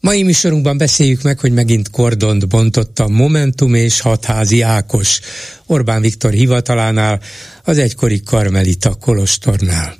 Mai műsorunkban beszéljük meg, hogy megint kordont bontott a Momentum és hatházi Ákos Orbán Viktor hivatalánál, az egykori Karmelita Kolostornál.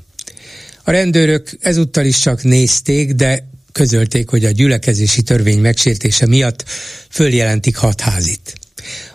A rendőrök ezúttal is csak nézték, de közölték, hogy a gyülekezési törvény megsértése miatt följelentik hatházit.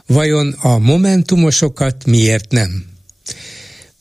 Vajon a momentumosokat miért nem?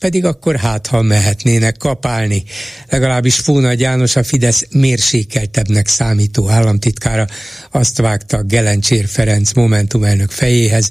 Pedig akkor hát, ha mehetnének kapálni. Legalábbis Fóna János, a Fidesz mérsékeltebbnek számító államtitkára azt vágta Gelencsér Ferenc Momentum elnök fejéhez,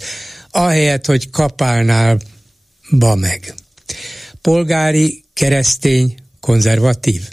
ahelyett, hogy kapálnál, ba meg. Polgári, keresztény, konzervatív.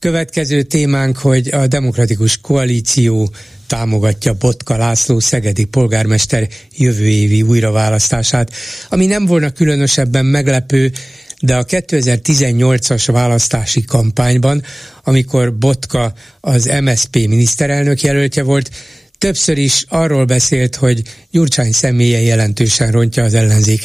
Következő témánk, hogy a demokratikus koalíció támogatja Botka László szegedi polgármester jövő évi újraválasztását, ami nem volna különösebben meglepő, de a 2018-as választási kampányban, amikor Botka az MSP miniszterelnök jelöltje volt, többször is arról beszélt, hogy Gyurcsány személye jelentősen rontja az ellenzék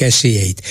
esélyeit.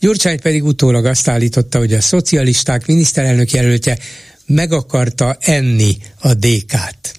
Gyurcsány pedig utólag azt állította, hogy a szocialisták miniszterelnök jelöltje meg akarta enni a DK-t.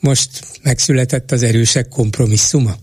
Most megszületett az erősek kompromisszuma?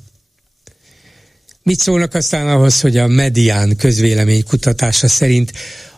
Mit szólnak aztán ahhoz, hogy a medián közvélemény kutatása szerint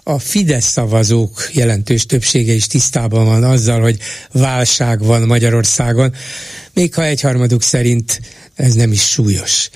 a Fidesz szavazók jelentős többsége is tisztában van azzal, hogy válság van Magyarországon, még ha egyharmaduk szerint ez nem is súlyos.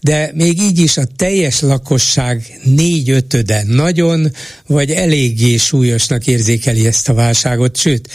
De még így is a teljes lakosság négy-ötöde nagyon vagy eléggé súlyosnak érzékeli ezt a válságot, sőt,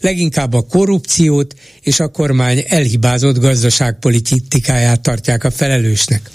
leginkább a korrupciót és a kormány elhibázott gazdaságpolitikáját tartják a felelősnek.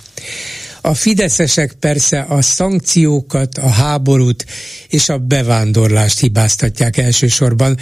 A fideszesek persze a szankciókat, a háborút és a bevándorlást hibáztatják elsősorban,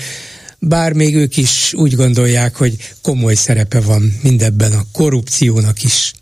bár még ők is úgy gondolják, hogy komoly szerepe van mindebben a korrupciónak is.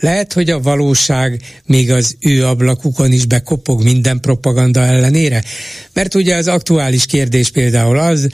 Lehet, hogy a valóság még az ő ablakukon is bekopog minden propaganda ellenére? Mert ugye az aktuális kérdés például az,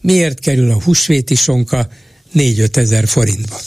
miért kerül a húsvéti sonka 4-5 ezer forintba.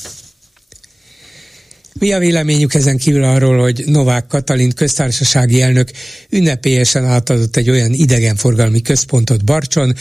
Mi a véleményük ezen kívül arról, hogy Novák Katalin köztársasági elnök ünnepélyesen átadott egy olyan idegenforgalmi központot Barcson,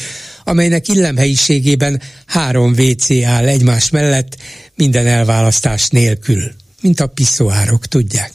amelynek illemhelyiségében három WC áll egymás mellett minden elválasztás nélkül, mint a piszoárok, tudják.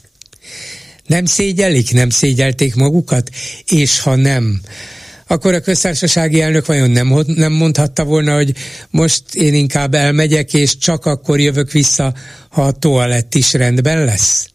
Nem szégyelik, nem szégyelték magukat, és ha nem, akkor a köztársasági elnök vajon nem, nem mondhatta volna, hogy most én inkább elmegyek, és csak akkor jövök vissza, ha a toalett is rendben lesz?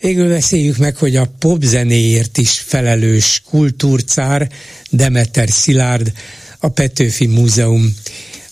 Végül beszéljük meg, hogy a popzenéért is felelős kultúrcár Demeter Szilárd, a Petőfi Múzeum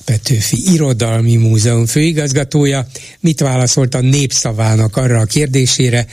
Petőfi Irodalmi Múzeum főigazgatója mit válaszolt a népszavának arra a kérdésére,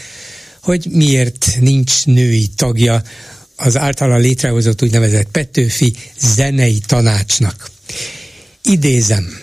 hogy miért nincs női tagja az általa létrehozott úgynevezett Petőfi zenei tanácsnak. Idézem,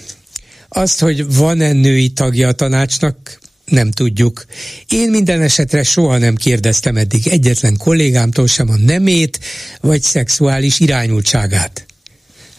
azt, hogy van-e női tagja a tanácsnak, nem tudjuk. Én minden esetre soha nem kérdeztem eddig egyetlen kollégámtól sem a nemét vagy szexuális irányultságát.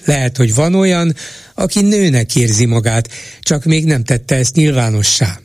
Lehet, hogy van olyan, aki nőnek érzi magát, csak még nem tette ezt nyilvánossá.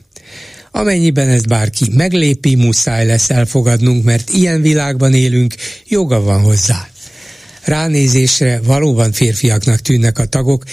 Amennyiben ezt bárki meglépi, muszáj lesz elfogadnunk, mert ilyen világban élünk, joga van hozzá. Ránézésre valóban férfiaknak tűnnek a tagok,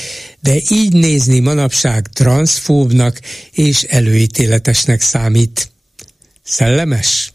de így nézni manapság transzfóbnak és előítéletesnek számít. Szellemes?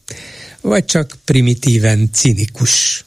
Vagy csak primitíven cinikus?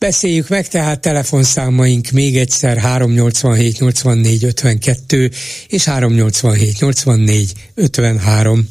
Beszéljük meg tehát telefonszámaink még egyszer 387 84 52 és 387 84 53.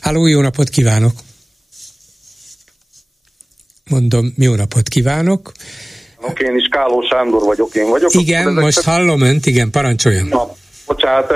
Háló, jó napot kívánok! Mondom, jó napot kívánok! Ok, én is Káló Sándor vagyok, én vagyok. Igen, most hallom önt, igen, parancsoljon. Na, bocsánat,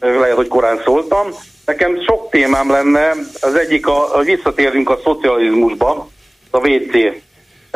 lehet, hogy korán szóltam. Nekem sok témám lenne, az egyik, a, a visszatérünk a szocializmusba, a WC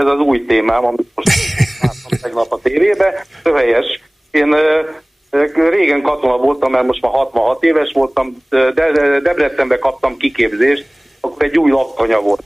ez az új témám, amit most láttam tegnap a tévébe, helyes. Én Régen katona voltam, mert most már 66 éves voltam, de Debrecenbe kaptam kiképzést, akkor egy új laktanya volt.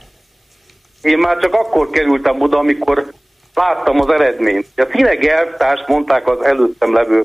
Én már csak akkor kerültem oda, amikor láttam az eredményt. A Cineg elvtárs mondták az előttem levő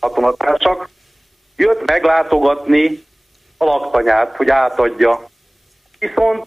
katonatársak, jött meglátogatni a laktanyát, hogy átadja. Viszont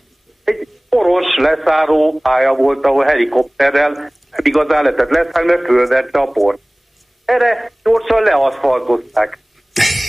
poros leszáró pálya volt, ahol helikopterrel nem igazán lehetett leszállni, mert fölverte a port. Erre gyorsan leaszfaltozták.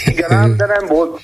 Igen, ám, de nem volt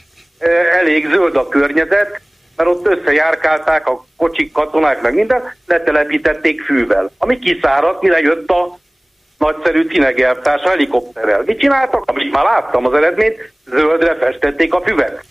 elég zöld a környezet, mert ott összejárkálták a kocsik, katonák, meg minden, letelepítették fűvel. Ami kiszáradt, mire jött a nagyszerű cinegeltárs helikopterrel. Mit csináltak? Amit már láttam az eredményt, zöldre festették a füvet.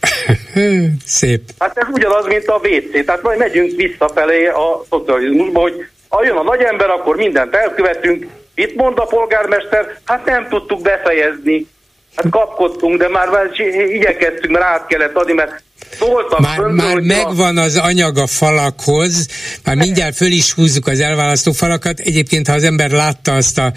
Szép. Hát ez ugyanaz, mint a WC. Tehát majd megyünk visszafelé a szocializmusba, hogy ha jön a nagy ember, akkor mindent elkövetünk. Itt mond a polgármester, hát nem tudtuk befejezni. Hát kapkodtunk, de már, már igyekeztünk, mert át kellett adni, mert Szóltam már, fönt, már megvan az anyag a falakhoz, már mindjárt föl is húzzuk az elválasztó falakat. Egyébként, ha az ember látta azt a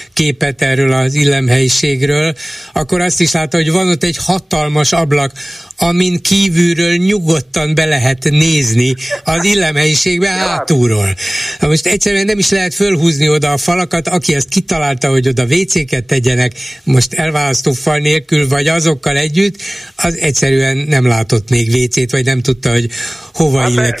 képet erről az illemhelyiségről, akkor azt is látta, hogy van ott egy hatalmas ablak, amin kívülről nyugodtan be lehet nézni az illemhelyiségbe hátulról. Na most egyszerűen nem is lehet fölhúzni oda a falakat, aki ezt kitalálta, hogy oda WC-ket tegyenek, most elválasztó fal nélkül, vagy azokkal együtt, az egyszerűen nem látott még WC-t, vagy nem tudta, hogy hova hát illek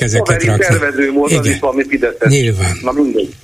ezeket rakni. szervező volt, Igen. az is valami Fideszes. Nyilván. Na mindegy.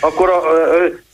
Akkor a,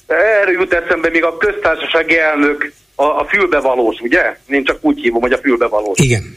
erről jut eszembe még a köztársasági elnök a, a fülbevalós, ugye? Én csak úgy hívom, hogy a fülbevalós. Igen.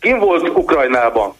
Kim volt Ukrajnában?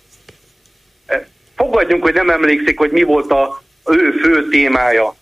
E, fogadjunk, hogy nem emlékszik, hogy mi volt a ő fő témája.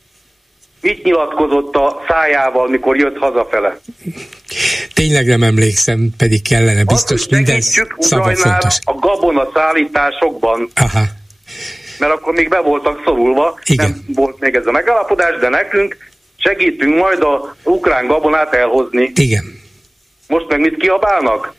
Mit nyilatkozott a szájával, mikor jött hazafele? Tényleg nem emlékszem, pedig kellene, biztos Azt, minden szava fontos. a gabona szállításokban. Aha. Mert akkor még be voltak szorulva, Igen. nem volt még ez a megállapodás, de nekünk segítünk majd a ukrán gabonát elhozni. Igen. Most meg mit kiabálnak?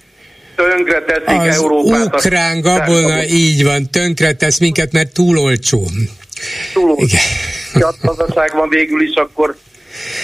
Tönkre teszik az Európát. ukrán gabona, így van, tönkre tesz minket, mert túl olcsó. Túl olcsó. Igen. van végül is, akkor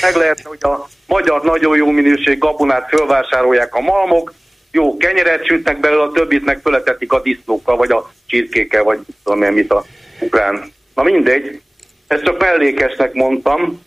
meg lehetne, hogy a magyar nagyon jó minőség gabonát fölvásárolják a malmok, jó kenyeret sütnek belőle, a többit meg föletetik a disznókkal, vagy a csirkékkel, vagy tudom én mit a ukrán. Na mindegy, ezt csak mellékesnek mondtam,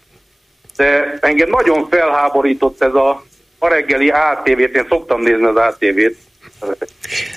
de engem nagyon felháborított ez a, a reggeli ATV-t, én szoktam nézni az ATV-t,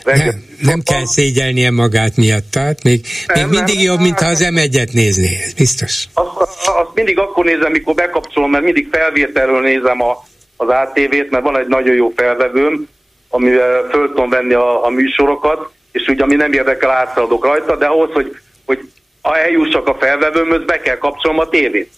nem, nem kell szégyelnie magát miatt, tehát még, nem, még mindig nem, jobb, mintha az M1-et nézné, ez biztos. Azt, azt mindig akkor nézem, mikor bekapcsolom, mert mindig felvételről nézem a, az ATV-t, mert van egy nagyon jó felvevőm, amivel föl tudom venni a, a műsorokat, és ugye ami nem érdekel, átszaladok rajta, de ahhoz, hogy, hogy eljussak a felvevőmhöz, be kell kapcsolnom a tévét.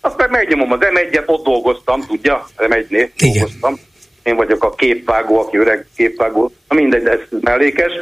Aztán megnyomom az M1-et, ott dolgoztam, tudja, M1-nél dolgoztam. Én vagyok a képvágó, aki öreg képvágó, na mindegy, ez mellékes,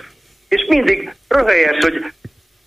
és mindig röhelyes, hogy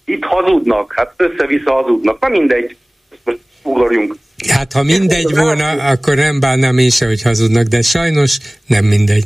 itt hazudnak, hát össze-vissza hazudnak, na mindegy, most ugorjunk. Hát ha mindegy volna, akkor nem bánnám én se, hogy hazudnak, de sajnos nem mindegy.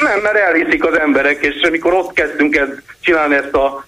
Nem, mert elhiszik az emberek, és amikor ott kezdtünk ezt, csinálni ezt a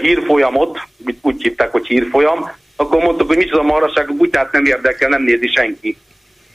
hírfolyamot, úgy hívták, hogy hírfolyam, akkor mondtuk, hogy micsoda marhaság, úgy tehát nem érdekel, nem nézi senki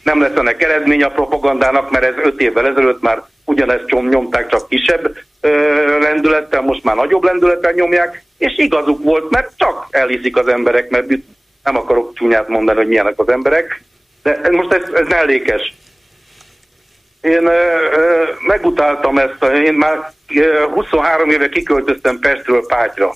nem lesz ennek eredmény a propagandának, mert ez öt évvel ezelőtt már ugyanezt nyomták, csak kisebb ö, lendülettel, most már nagyobb lendülettel nyomják, és igazuk volt, mert csak elhiszik az emberek, mert nem akarok csúnyát mondani, hogy milyenek az emberek, de most ez, ez mellékes. Én ö, ö, megutáltam ezt, én már ö, 23 éve kiköltöztem Pestről Pátyra.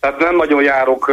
Tehát nem nagyon járok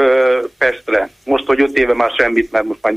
Pestre. Most, hogy öt éve már semmit, mert most már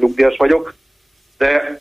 nyugdíjas vagyok. De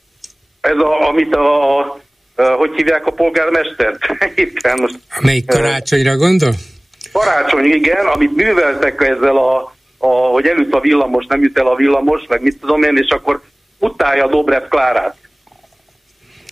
ez, a, amit a, a, hogy hívják a polgármestert? Éppen most. Melyik karácsonyra gondol? Karácsony, igen, amit műveltek ezzel a, a hogy elüt a villamos, nem jut el a villamos, meg mit tudom én, és akkor utálja Dobrev Klárát.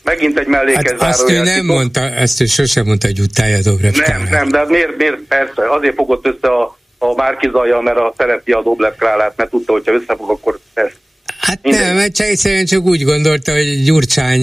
Megint egy mellékes hát azt ő nem mondta, ezt ő sosem mondta, hogy utálja Dobrev Nem, nem, de hát miért, miért, persze, azért fogott össze a, a Márkizajjal, mert a szereti a Dobrev Klálát, mert tudta, hogyha összefog, akkor ez. Hát Minden. nem, mert csak egyszerűen csak úgy gondolta, hogy Gyurcsány,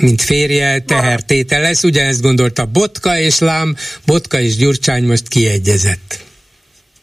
mint férje, tehertétel lesz, ugyanezt gondolta Botka és Lám, Botka és Gyurcsány most kiegyezett.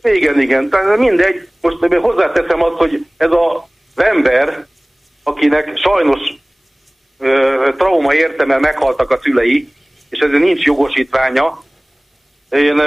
Igen, igen, tehát mindegy, most hozzáteszem azt, hogy ez a ember, akinek sajnos trauma érte, mert meghaltak a szülei, és ezért nincs jogosítványa. Én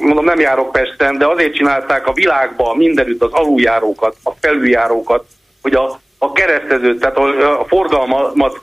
mondom, nem járok Pesten, de azért csinálták a világban mindenütt az aluljárókat, a felüljárókat, hogy a, a keresztezőt, tehát a, a forgalmat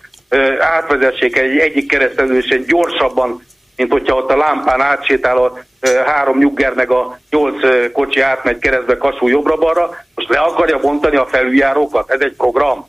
átvezessék egy, egyik keresztező, gyorsabban, mint hogyha ott a lámpán átsétál a három nyugger meg a nyolc kocsi átmegy keresztbe Kasú jobbra-balra, most le akarja bontani a felüljárókat? Ez egy program.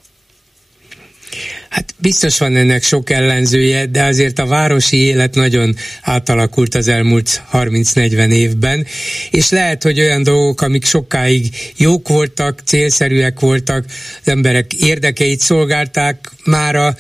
Hát biztos van ennek sok ellenzője, de azért a városi élet nagyon átalakult az elmúlt 30-40 évben, és lehet, hogy olyan dolgok, amik sokáig jók voltak, célszerűek voltak, az emberek érdekeit szolgálták, mára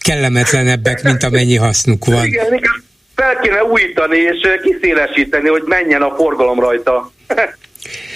kellemetlenebbek, mint amennyi hasznuk van. Igen, igen. Fel kéne újítani és kiszélesíteni, hogy menjen a forgalom rajta.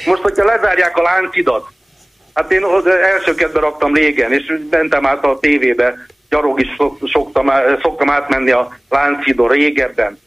Most, hogyha lezárják a láncidat, Hát én első kedve raktam régen, és mentem át a tévébe, gyarog is szoktam, szoktam átmenni a Lánchidon régebben.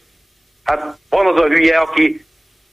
Hát van az a hülye, aki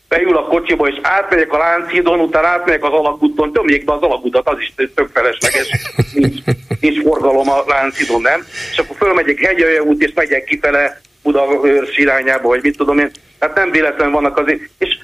beül a kocsiba, és átmegyek a Lánchidon, utána átmegyek az alagúton, tömjék be az alagutat, az is tök felesleges, nincs, nincs forgalom a Lánchidon, nem? És akkor fölmegyek Hegyalja út, és megyek kifele Budaörs irányába, vagy mit tudom én. Hát nem véletlen vannak azért. És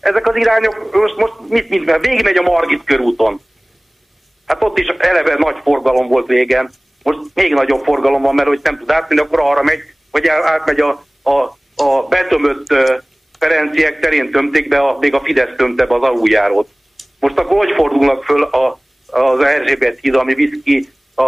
ezek az irányok, most, most mit, mit, mit végigmegy a Margit körúton. Hát ott is eleve nagy forgalom volt régen, most még nagyobb forgalom van, mert hogy nem tud átmenni, akkor arra megy, vagy átmegy a, a, a betömött Ferenciek terén tömték be, a, még a Fidesz tömte be az aluljárót. Most akkor hogy fordulnak föl a, az Erzsébet híd, ami visz ki a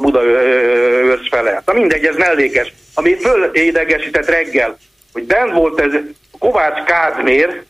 Budaörs fele? Na mindegy, ez mellékes. Ami fölédegesített reggel, hogy ben volt ez Kovács Kázmér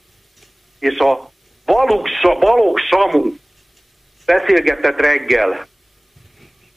és a Balog Samu beszélgetett reggel,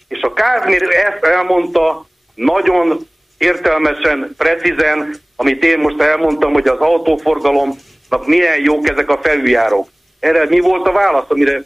és a Kázmér ezt elmondta nagyon értelmesen, precízen, amit én most elmondtam, hogy az autóforgalomnak milyen jók ezek a felüljárók. Erre mi volt a válasz, amire.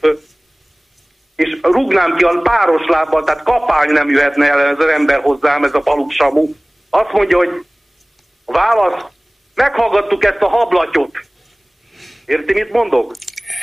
És rugnám ki a páros lábbal, tehát kapálni nem jöhetne el ez az ember hozzám, ez a baluksamú. Azt mondja, hogy a válasz, meghallgattuk ezt a hablatyot. Érti, mit mondok?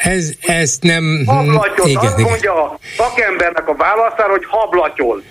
Ez, ez nem... Hablatyol, igen, azt igen. mondja a szakembernek a válaszára, hogy hablatyol.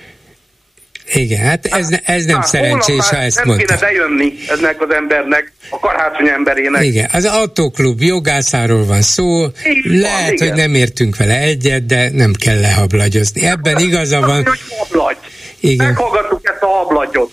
Igen, hát ez, ez nem hát, szerencsés, ha ezt nem mondta. Nem kéne bejönni ennek az embernek, a karácsony emberének. Igen, az autóklub jogászáról van szó, Így lehet, van, hogy nem értünk vele egyet, de nem kell lehablagyozni. Ebben igaza van. Hogy hablagy. Igen. Meghallgattuk ezt a hablagyot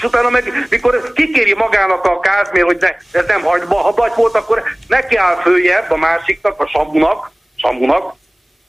és utána meg, mikor kikéri magának a Kázmér, hogy ne, ez nem hagyba, ha bagy volt, akkor neki áll följebb a másiknak, a Samunak, Samunak,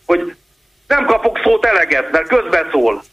hogy nem kapok szót eleget, mert közbeszól.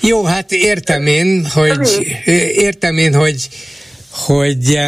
Jó, hát értem én, hogy értem én, hogy hogy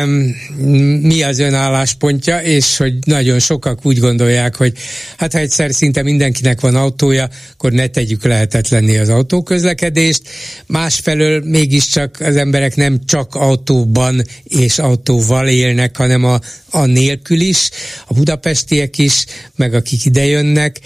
mi az ön álláspontja, és hogy nagyon sokak úgy gondolják, hogy hát ha egyszer szinte mindenkinek van autója, akkor ne tegyük lehetetlenni az autóközlekedést. Másfelől mégiscsak az emberek nem csak autóban és autóval élnek, hanem a, a nélkül is, a budapestiek is, meg akik idejönnek,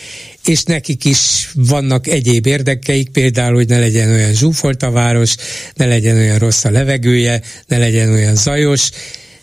és nekik is vannak egyéb érdekeik, például, hogy ne legyen olyan zsúfolt a város, ne legyen olyan rossz a levegője, ne legyen olyan zajos,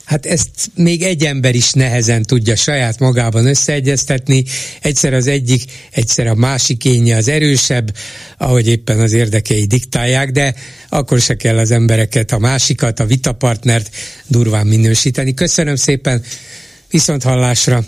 Hát ezt még egy ember is nehezen tudja saját magában összeegyeztetni. Egyszer az egyik, egyszer a másik énje az erősebb, ahogy éppen az érdekei diktálják, de akkor se kell az embereket, a másikat, a vitapartnert durván minősíteni. Köszönöm szépen, Viszont hallásra.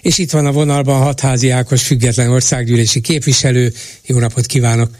És itt van a vonalban Hatházi Ákos független országgyűlési képviselő. Jó napot kívánok!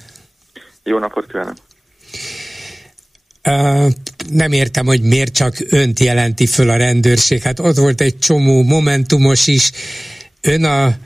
Jó napot kívánok! Nem értem, hogy miért csak önt jelenti föl a rendőrség. Hát ott volt egy csomó momentumos is. Ön a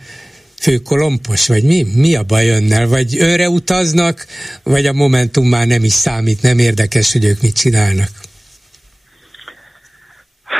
fő kolompos, vagy mi? Mi a baj önnel? Vagy önre utaznak, vagy a Momentum már nem is számít, nem érdekes, hogy ők mit csinálnak?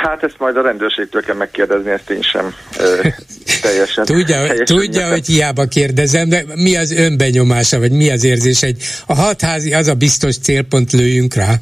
Hát ezt majd a rendőrségtől kell megkérdezni, ezt én sem ö, teljesen. tudja, teljesen tudja hogy hiába kérdezem, de mi az önbenyomása, vagy mi az érzés? Egy, a hatházi az a biztos célpont lőjünk rá?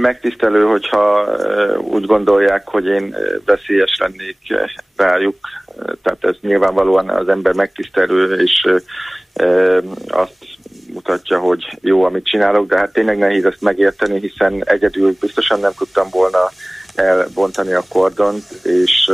Megtisztelő, hogyha úgy gondolják, hogy én veszélyes lennék rájuk, tehát ez nyilvánvalóan az ember megtisztelő, és azt mutatja, hogy jó, amit csinálok, de hát tényleg nehéz ezt megérteni, hiszen egyedül biztosan nem tudtam volna elbontani a kordont, és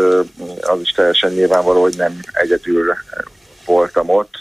az is teljesen nyilvánvaló, hogy nem egyedül voltam ott.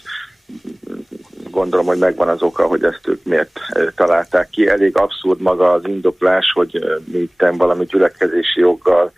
gondolom, hogy megvan az oka, hogy ezt ők miért találták ki. Elég abszurd maga az indoklás, hogy mi itt valami gyülekezési joggal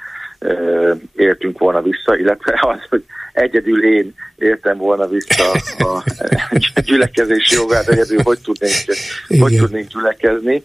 értünk volna vissza, illetve az, hogy egyedül én értem volna vissza a gyülekezési jogát, egyedül hogy tudnénk, hogy tudnénk gyülekezni.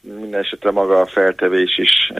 Minden esetre maga a feltevés is.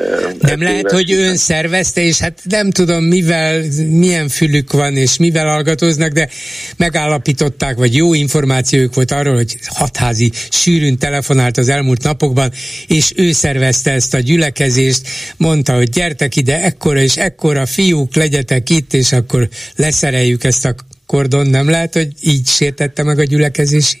Nem lehet, hogy ön szervezte, és hát nem tudom, mivel, milyen fülük van, és mivel hallgatóznak, de megállapították, vagy jó információjuk volt arról, hogy hatházi sűrűn telefonált az elmúlt napokban, és ő szervezte ezt a gyülekezést, mondta, hogy gyertek ide, ekkora és ekkora fiúk, legyetek itt, és akkor leszereljük ezt a kordon. Nem lehet, hogy így sértette meg a gyülekezési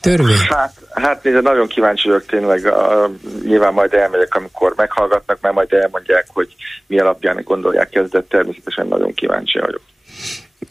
törvény? Hát Hát nézd, nagyon kíváncsi vagyok tényleg, a, nyilván majd elmegyek, amikor meghallgatnak, mert majd elmondják, hogy mi alapján gondolják de természetesen nagyon kíváncsi vagyok.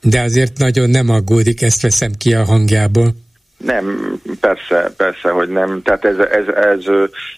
De azért nagyon nem aggódik, ezt veszem ki a hangjából. Nem, persze, persze, hogy nem. Tehát ez, ez, ez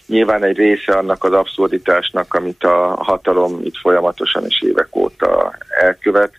nyilván egy része annak az abszurditásnak, amit a hatalom itt folyamatosan és évek óta elkövet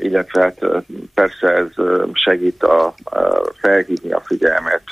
illetve hát persze ez segít a, a felhívni a figyelmet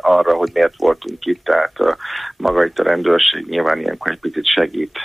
arra, hogy miért voltunk itt, tehát maga itt a rendőrség nyilván ilyenkor egy picit segít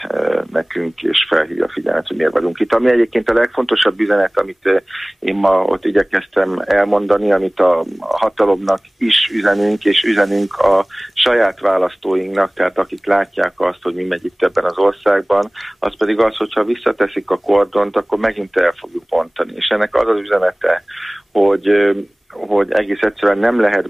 nekünk, és felhívja a figyelmet, hogy miért vagyunk itt. Ami egyébként a legfontosabb üzenet, amit én ma ott igyekeztem elmondani, amit a hatalomnak is üzenünk, és üzenünk a saját választóinknak, tehát akik látják azt, hogy mi megy itt ebben az országban, az pedig az, hogyha visszateszik a kordont, akkor megint el fogjuk bontani. És ennek az az üzenete, hogy hogy egész egyszerűen nem lehet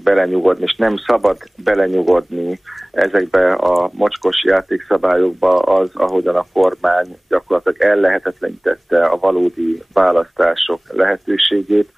belenyugodni, és nem szabad belenyugodni ezekbe a mocskos játékszabályokba az, ahogyan a kormány gyakorlatilag ellehetetlenítette a valódi választások lehetőségét.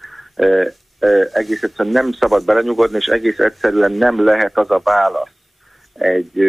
Egész egyszerűen nem szabad belenyugodni, és egész egyszerűen nem lehet az a válasz egy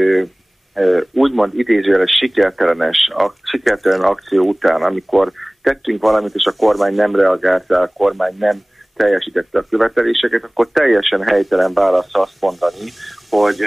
úgymond idézőjeles sikertelenes, sikertelen akció után, amikor tettünk valamit, és a kormány nem reagált rá, a kormány nem teljesítette a követeléseket, akkor teljesen helytelen válasz azt mondani, hogy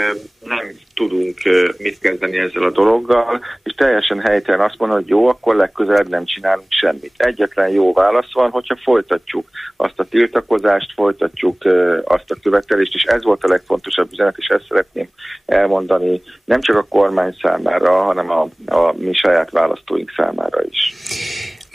nem tudunk mit kezdeni ezzel a dologgal, és teljesen helytelen azt mondani, hogy jó, akkor legközelebb nem csinálunk semmit. Egyetlen jó válasz van, hogyha folytatjuk azt a tiltakozást, folytatjuk azt a követelést, és ez volt a legfontosabb üzenet, és ezt szeretném elmondani nem csak a kormány számára, hanem a, a mi saját választóink számára is.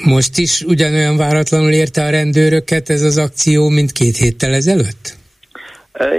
Most is ugyanolyan váratlanul érte a rendőröket ez az akció, mint két héttel ezelőtt?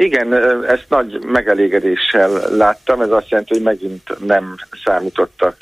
Igen, ezt nagy megelégedéssel láttam, ez azt jelenti, hogy megint nem számítottak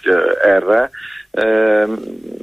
erre,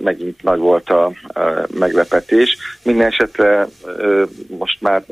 megint nagy volt a meglepetés. Minden esetre most már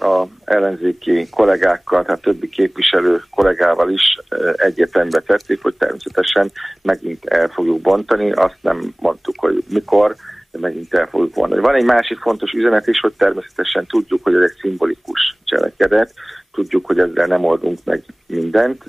a ellenzéki kollégákkal, tehát többi képviselő kollégával is egyetembe tették, hogy természetesen megint el fogjuk bontani. Azt nem mondtuk, hogy mikor, de megint el fogjuk vonni. Van egy másik fontos üzenet is, hogy természetesen tudjuk, hogy ez egy szimbolikus cselekedet, tudjuk, hogy ezzel nem oldunk meg mindent,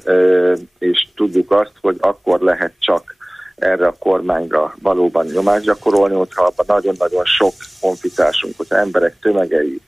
és tudjuk azt, hogy akkor lehet csak erre a kormányra valóban nyomást gyakorolni, hogyha abban nagyon-nagyon sok honfitársunk, hogy emberek tömegei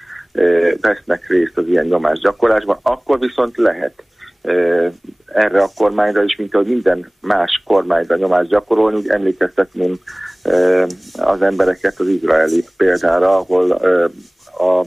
vesznek részt az ilyen nyomásgyakorlásban, akkor viszont lehet erre a kormányra is, mint ahogy minden más kormányra nyomást gyakorolni, úgy emlékeztetném az embereket az izraeli példára, ahol a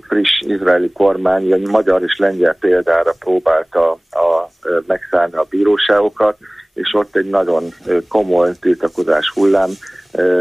friss izraeli kormány, a magyar és lengyel példára próbálta a, megszállni a bíróságokat, és ott egy nagyon komoly tiltakozás hullám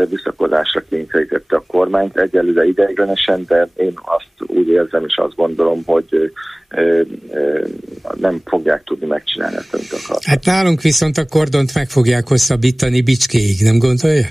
visszakodásra kényszerítette a kormányt, egyelőre ideiglenesen, de én azt úgy érzem és azt gondolom, hogy nem fogják tudni megcsinálni ezt, amit akartak. Hát nálunk viszont a kordont meg fogják hosszabbítani bicskéig, nem gondolja?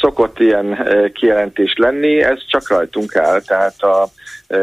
Szokott ilyen kijelentés lenni, ez csak rajtunk áll, tehát a,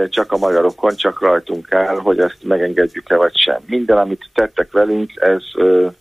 csak a magyarokon, csak rajtunk áll, hogy ezt megengedjük-e vagy sem. Minden, amit tettek velünk, ez,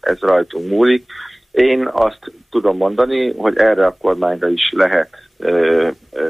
ez rajtunk múlik. Én azt tudom mondani, hogy erre a kormányra is lehet ö, ö,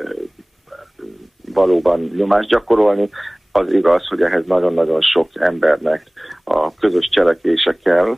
valóban nyomást gyakorolni. Az igaz, hogy ehhez nagyon-nagyon sok embernek a közös cselekvése kell.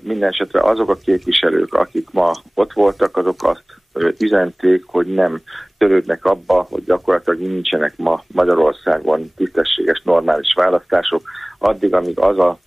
Minden esetre azok a képviselők, akik ma ott voltak, azok azt üzenték, hogy nem törődnek abba, hogy gyakorlatilag nincsenek ma Magyarországon tisztességes, normális választások, addig, amíg az a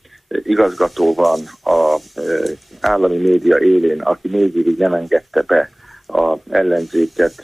igazgató van a állami média élén, aki még évig nem engedte be a ellenzéket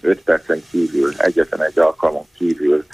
5 percen kívül, egyetlen egy alkalmon kívül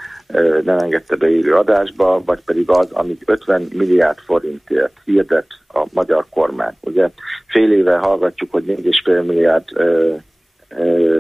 nem engedte be élő adásba, vagy pedig az, amíg 50 milliárd forintért hirdet a magyar kormány. Ugye fél éve hallgatjuk, hogy 4,5 milliárd ö, ö,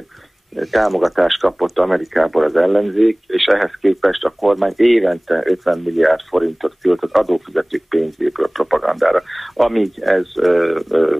támogatást kapott Amerikából az ellenzék, és ehhez képest a kormány évente 50 milliárd forintot küld az adófizetők pénzéből propagandára. Amíg ez ö, ö,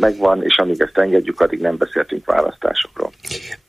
megvan, és amíg ezt engedjük, addig nem beszéltünk választásokról.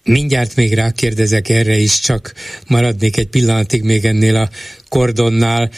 Mindjárt még rákérdezek erre is, csak maradnék egy pillanatig még ennél a kordonnál.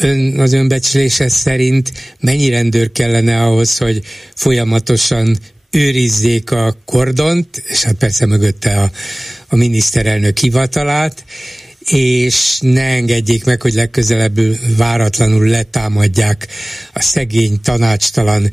Ön, az önbecslése szerint mennyi rendőr kellene ahhoz, hogy folyamatosan őrizzék a kordont, és hát persze mögötte a, a miniszterelnök hivatalát, és ne engedjék meg, hogy legközelebb váratlanul letámadják a szegény, tanácstalan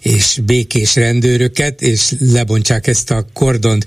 és békés rendőröket, és lebontsák ezt a kordont.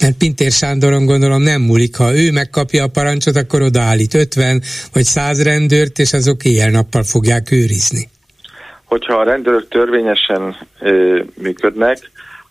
Mert Pintér Sándoron gondolom nem múlik, ha ő megkapja a parancsot, akkor odaállít 50 vagy 100 rendőrt, és azok éjjel-nappal fogják őrizni. Hogyha a rendőrök törvényesen ö, működnek,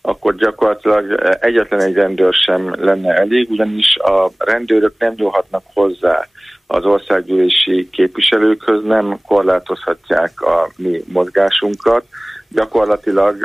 akkor gyakorlatilag egyetlen egy rendőr sem lenne elég, ugyanis a rendőrök nem nyúlhatnak hozzá az országgyűlési képviselőkhöz, nem korlátozhatják a mi mozgásunkat. Gyakorlatilag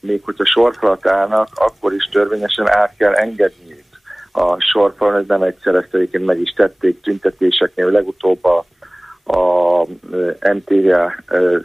még hogyha sorfalat állnak, akkor is törvényesen át kell engedniük a sorfalon, ez nem egyszer ezt egyébként meg is tették tüntetéseknél, legutóbb a a MTA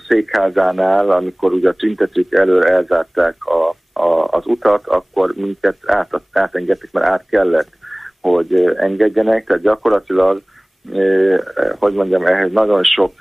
székházánál, amikor ugye a tüntetők elől elzárták a a, az utat, akkor minket át, átengedtek, mert át kellett, hogy engedjenek, tehát gyakorlatilag hogy mondjam, ehhez nagyon sok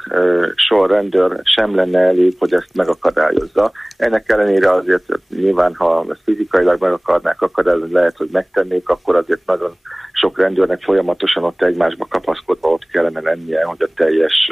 sorrendőr sem lenne elég, hogy ezt megakadályozza. Ennek ellenére azért nyilván, ha ezt fizikailag meg akarnák akadályozni, lehet, hogy megtennék, akkor azért nagyon sok rendőrnek folyamatosan ott egymásba kapaszkodva ott kellene lennie, hogy a teljes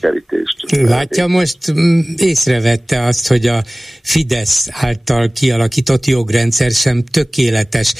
kerítést. Látja, most mm, észrevette azt, hogy a Fidesz által kialakított jogrendszer sem tökéletes.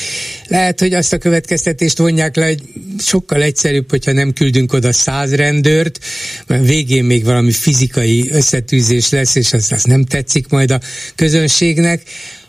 Lehet, hogy azt a következtetést vonják le, hogy sokkal egyszerűbb, hogyha nem küldünk oda száz rendőrt, mert végén még valami fizikai összetűzés lesz, és az, az nem tetszik majd a közönségnek,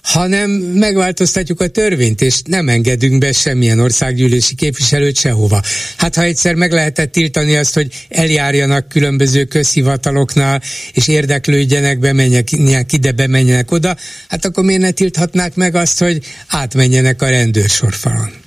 hanem megváltoztatjuk a törvényt, és nem engedünk be semmilyen országgyűlési képviselőt sehova. Hát ha egyszer meg lehetett tiltani azt, hogy eljárjanak különböző közhivataloknál, és érdeklődjenek, bemenjenek ide, bemenjenek oda, hát akkor miért ne tilthatnák meg azt, hogy átmenjenek a rendőrsorfalon?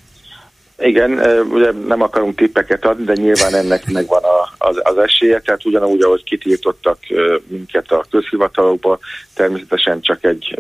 Igen, ugye nem akarunk tippeket adni, de nyilván ennek megvan a, az, az esélye, tehát ugyanúgy, ahogy kitiltottak minket a közhivatalokba, természetesen csak egy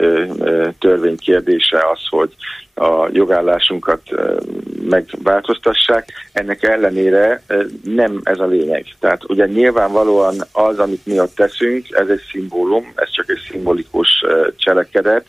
törvény kérdése az, hogy a jogállásunkat megváltoztassák. Ennek ellenére nem ez a lényeg. Tehát ugye nyilvánvalóan az, amit mi ott teszünk, ez egy szimbólum, ez csak egy szimbolikus cselekedet,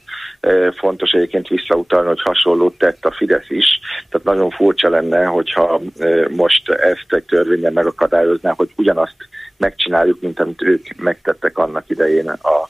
Fontos egyébként visszautalni, hogy hasonlót tett a Fidesz is, tehát nagyon furcsa lenne, hogyha most ezt egy törvényen megakadályozná, hogy ugyanazt megcsináljuk, mint amit ők megtettek annak idején a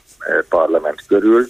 parlament körül.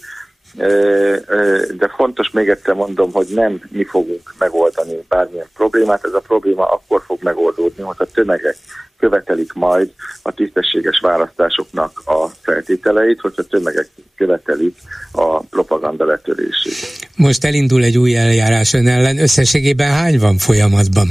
De fontos még egyszer mondom, hogy nem mi fogunk megoldani bármilyen problémát, ez a probléma akkor fog megoldódni, hogy a tömegek követelik majd a tisztességes választásoknak a feltételeit, hogyha tömegek követelik a propaganda letörését. Most elindul egy új eljárás ön ellen, összességében hány van folyamatban?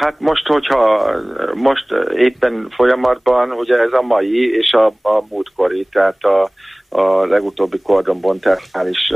Hát most, hogyha most éppen folyamatban, ugye ez a mai és a, a múltkori, tehát a, a legutóbbi kordonbontásnál is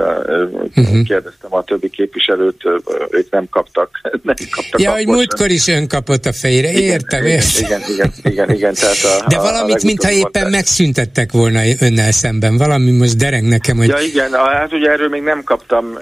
uh-huh. kérdeztem a többi képviselőt, ők nem kaptak. Nem kaptak ja, hogy múltkor is ön kapott a fejére, értem, igen, értem. Igen, igen, igen, igen. Tehát a, De valamit, a mintha éppen bontás. megszüntettek volna önnel szemben, valami most dereng nekem, hogy... Ja igen, hát ugye erről még nem kaptam,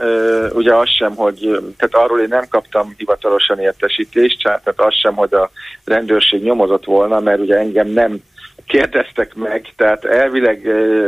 ugye azt sem, hogy, tehát arról én nem kaptam hivatalosan értesítést, tehát azt sem, hogy a rendőrség nyomozott volna, mert ugye engem nem kérdeztek meg, tehát elvileg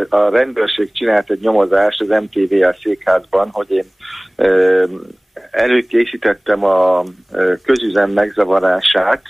a rendőrség csinált egy nyomozást az MTVL székházban, hogy én előkészítettem a közüzem megzavarását,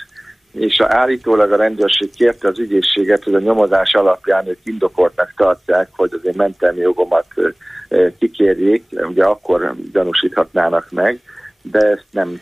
és a, állítólag a rendőrség kérte az ügyészséget, hogy a nyomozás alapján ők indokoltnak tartják, hogy az én mentelmi jogomat kikérjék, ugye akkor gyanúsíthatnának meg de ezt nem,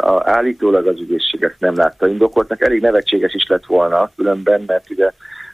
a, állítólag az ügyészség ezt nem látta indokoltnak. Elég nevetséges is lett volna különben, mert ugye,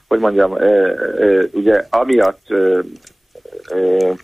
hogy mondjam, ugye amiatt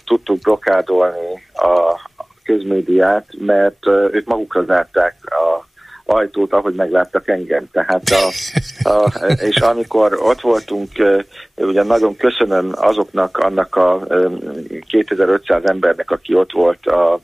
tudtuk blokádolni a közmédiát, mert ők magukra zárták a ajtót, ahogy megláttak engem. Tehát a, a, és amikor ott voltunk, ugye nagyon köszönöm azoknak, annak a 2500 embernek, aki ott volt a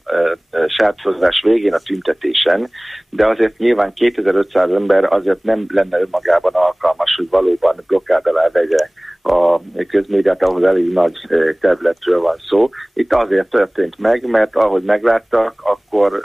sárcozás végén a tüntetésen, de azért nyilván 2500 ember azért nem lenne önmagában alkalmas, hogy valóban blokkád alá vegye a közmédiát, ahhoz elég nagy területről van szó. Itt azért történt meg, mert ahogy megláttak, akkor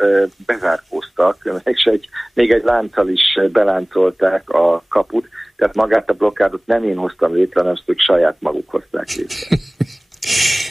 bezárkóztak, és egy, még egy lánccal is beláncolták a kaput, tehát magát a blokkádot nem én hoztam létre, hanem ők saját maguk hozták létre.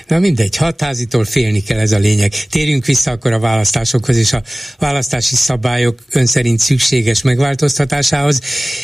Na mindegy, hatházitól félni kell ez a lényeg. Térjünk vissza akkor a választásokhoz és a választási szabályok ön szerint szükséges megváltoztatásához.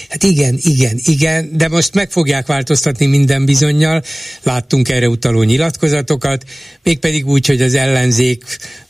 Hát igen, igen, igen, de most meg fogják változtatni minden bizonyal. Láttunk erre utaló nyilatkozatokat, mégpedig úgy, hogy az ellenzék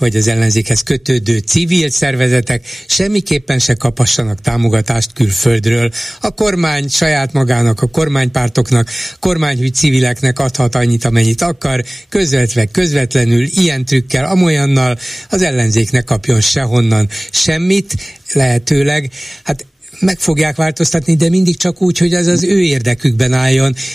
vagy az ellenzékhez kötődő civil szervezetek semmiképpen se kapassanak támogatást külföldről. A kormány saját magának, a kormánypártoknak, kormányhűt civileknek adhat annyit, amennyit akar, közvetve, közvetlenül, ilyen trükkel, amolyannal az ellenzék ne kapjon sehonnan semmit, lehetőleg. Hát meg fogják változtatni, de mindig csak úgy, hogy az az ő érdekükben álljon.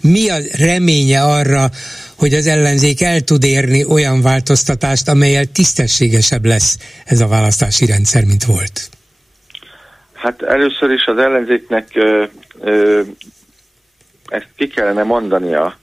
Mi a reménye arra, hogy az ellenzék el tud érni olyan változtatást, amelyel tisztességesebb lesz ez a választási rendszer, mint volt? Hát először is az ellenzéknek ö, ö, ezt ki kellene mondania,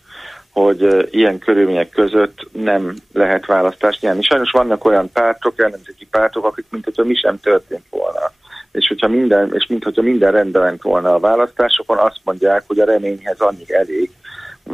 hogy ilyen körülmények között nem lehet választást nyerni. Sajnos vannak olyan pártok, ellenzéki pártok, akik mint hogyha mi sem történt volna. És hogyha minden, és mint hogyha minden rendben ment volna a választásokon, azt mondják, hogy a reményhez annyi elég,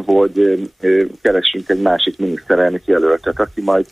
hogy keressünk egy másik miniszterelnök jelöltet, aki majd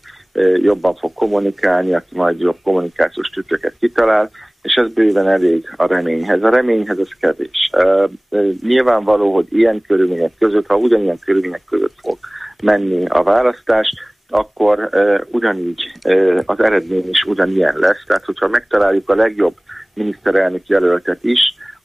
jobban fog kommunikálni, aki majd jobb kommunikációs trükköket kitalál, és ez bőven elég a reményhez. A reményhez ez kevés. Nyilvánvaló, hogy ilyen körülmények között, ha ugyanilyen körülmények között fog menni a választás, akkor ugyanígy az eredmény is ugyanilyen lesz. Tehát, hogyha megtaláljuk a legjobb miniszterelnök jelöltet is,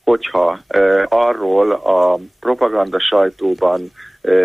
hogyha arról a propaganda sajtóban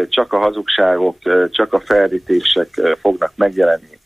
csak a hazugságok, csak a felrítések fognak megjelenni,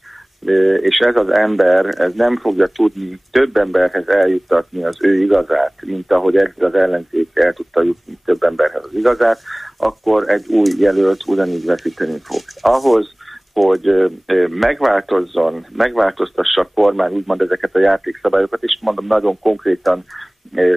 és ez az ember ez nem fogja tudni több emberhez eljuttatni az ő igazát, mint ahogy ez az ellenzék el tudta jutni több emberhez az igazát, akkor egy új jelölt ugyanígy veszíteni fog. Ahhoz, hogy megváltozzon, megváltoztassa a kormány úgymond ezeket a játékszabályokat, és mondom, nagyon konkrétan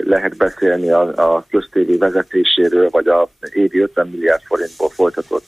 lehet beszélni a, a köztévé vezetéséről, vagy a évi 50 milliárd forintból folytatott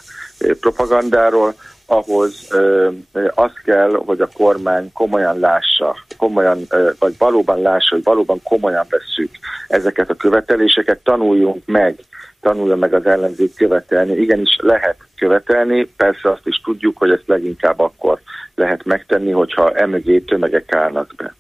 propagandáról, ahhoz ö, ö, az kell, hogy a kormány komolyan lássa, komolyan, ö, vagy valóban lássa, hogy valóban komolyan vesszük ezeket a követeléseket, tanuljunk meg, tanulja meg az ellenzék követelni. Igenis lehet követelni, persze azt is tudjuk, hogy ezt leginkább akkor lehet megtenni, hogyha emögé tömegek állnak be.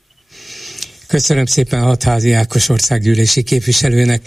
Köszönöm szépen Hatházi Ákos országgyűlési képviselőnek.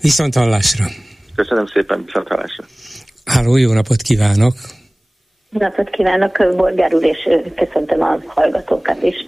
Viszont hallásra! Köszönöm szépen, viszont hallásra! Háló, jó napot kívánok! Napot kívánok, Bolgár úr, és köszöntöm a hallgatókat is.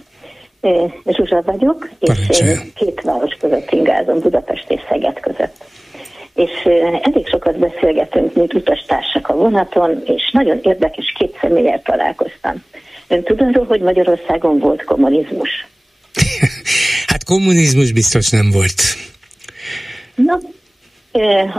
Zsuzsa vagyok, és két város között ingázom, Budapest és Szeged között. És elég sokat beszélgetünk, mint utastársak a vonaton, és nagyon érdekes két személyel találkoztam. Ön tud arról, hogy Magyarországon volt kommunizmus? hát kommunizmus biztos nem volt. Na,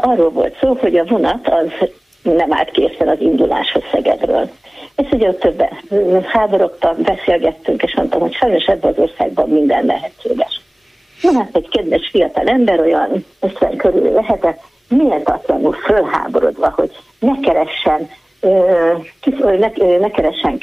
arról volt szó, hogy a vonat az nem állt készen az induláshoz Szegedről. És ugye ott többen háborogtak, beszélgettünk, és mondtam, hogy sajnos ebben az országban minden lehetséges. Na hát egy kedves fiatal ember, olyan 50 körül lehetett, méltatlanul fölháborodva, hogy ne keressen ne, ne keressen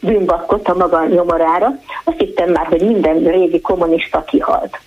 bűnbakkot a maga nyomorára. Azt hittem már, hogy minden régi kommunista kihalt.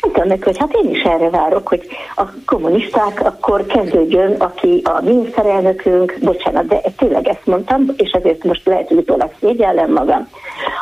Mondtam neki, hogy hát én is erre várok, hogy a kommunisták akkor kezdődjön, aki a miniszterelnökünk, bocsánat, de tényleg ezt mondtam, és ezért most lehet, hogy utólag szégyellem magam,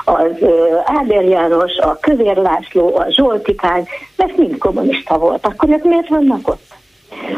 az Áder János, a Kövér László, a Zsoltikány, mert mind kommunista volt. Akkor ők miért vannak ott?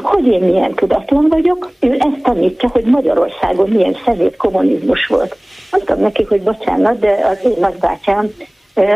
Hogy én milyen tudatlan vagyok, ő ezt tanítja, hogy Magyarországon milyen szemét kommunizmus volt. Mondtam neki, hogy bocsánat, de az én nagybátyám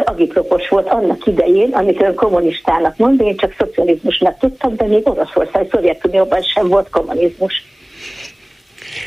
agitropos volt annak idején, amit ön kommunistának mond, én csak szocializmusnak tudtam, de még Oroszország, Szovjetunióban sem volt kommunizmus.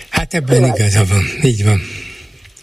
Hát ebben igaza van, így van.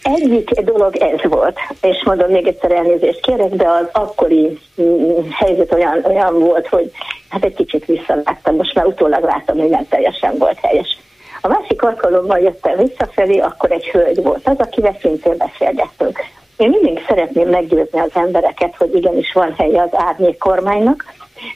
egyik dolog ez volt, és mondom, még egyszer elnézést kérek, de az akkori mm, helyzet olyan, olyan volt, hogy hát egy kicsit visszaláttam, most már utólag látom, hogy nem teljesen volt helyes. A másik alkalommal jöttem visszafelé, akkor egy hölgy volt az, akivel szintén beszélgettünk. Én mindig szeretném meggyőzni az embereket, hogy igenis van helye az árnyék kormánynak,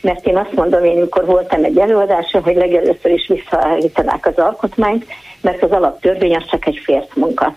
mert én azt mondom, én amikor voltam egy előadáson, hogy legelőször is visszaállítanák az alkotmányt, mert az alaptörvény az csak egy fért munka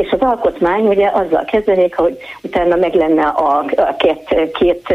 és az alkotmány ugye azzal kezdenék, hogy utána meg lenne a, két, két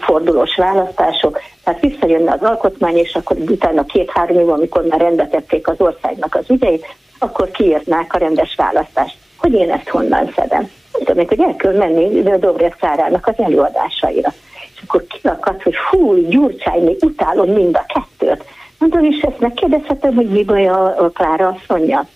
fordulós választások, tehát visszajönne az alkotmány, és akkor utána két-három év, amikor már rendetették az országnak az ügyeit, akkor kiírnák a rendes választást. Hogy én ezt honnan szedem? Tudom, hogy el kell menni Dobrev Szárának az előadásaira. És akkor kinakadt, hogy fú, Gyurcsány, még utálom mind a kettőt. Mondom, és ezt megkérdezhetem, hogy mi baj a, a Klára asszonya?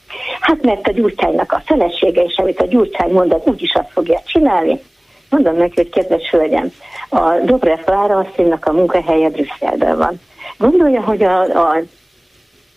Hát mert a Gyurcsánynak a felesége, és amit a Gyurcsány mond, az úgyis azt fogja csinálni. Mondom neki, hogy kedves hölgyem, a Dobrev Klára asszonynak a munkahelye Brüsszelben van. Gondolja, hogy a, a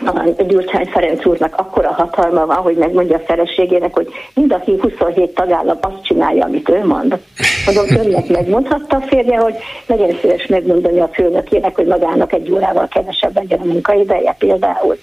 a Gyurcsány Ferenc úrnak akkora hatalma van, hogy megmondja a feleségének, hogy mind a 27 tagállam azt csinálja, amit ő mond. Mondom, önnek megmondhatta a férje, hogy legyen szíves megmondani a főnökének, hogy magának egy órával kevesebb legyen a munkaideje például.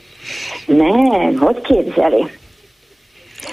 Nem, hogy képzeli?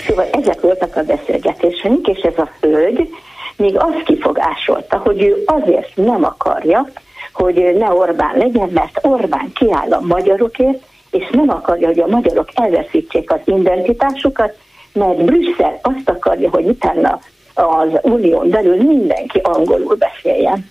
Szóval ezek voltak a beszélgetéseink, és ez a hölgy még azt kifogásolta, hogy ő azért nem akarja, hogy ne Orbán legyen, mert Orbán kiáll a magyarokért, és nem akarja, hogy a magyarok elveszítsék az identitásukat, mert Brüsszel azt akarja, hogy utána az unión belül mindenki angolul beszéljen.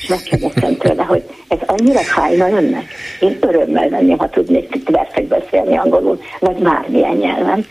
És megkérdeztem tőle, hogy ez annyira fájna önnek? Én örömmel venném, ha tudnék verszek beszélni angolul, vagy bármilyen nyelven.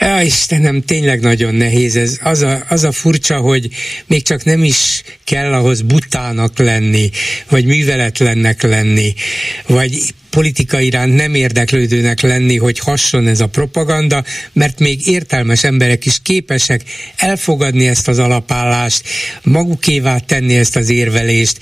Ja, Istenem, tényleg nagyon nehéz ez. Az a, az a furcsa, hogy még csak nem is kell ahhoz butának lenni, vagy műveletlennek lenni, vagy politika iránt nem érdeklődőnek lenni, hogy hasson ez a propaganda, mert még értelmes emberek is képesek elfogadni ezt az alapállást, magukévá tenni ezt az érvelést,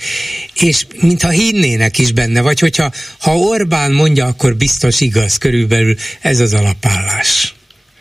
és mintha hinnének is benne, vagy hogyha ha Orbán mondja, akkor biztos igaz körülbelül ez az alapállás.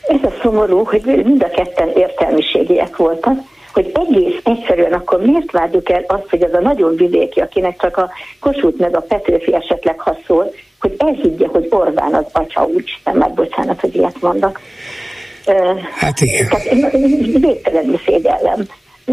Ez a szomorú, hogy mind a ketten értelmiségiek voltak, hogy egész egyszerűen akkor miért várjuk el azt, hogy az a nagyon vidéki, akinek csak a Kossuth meg a Petőfi esetleg haszol, hogy ez higgye, hogy Orbán az atya úgy, nem meg bocsánat, hogy ilyet mondok. Hát igen. Tehát én végtelenül szégyellem.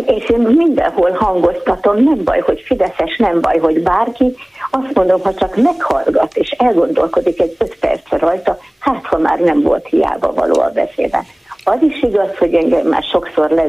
És én mindenhol hangoztatom, nem baj, hogy Fideszes, nem baj, hogy bárki. Azt mondom, ha csak meghallgat és elgondolkodik egy öt perc rajta, hát ha már nem volt hiába való a beszéde. Az is igaz, hogy engem már sokszor le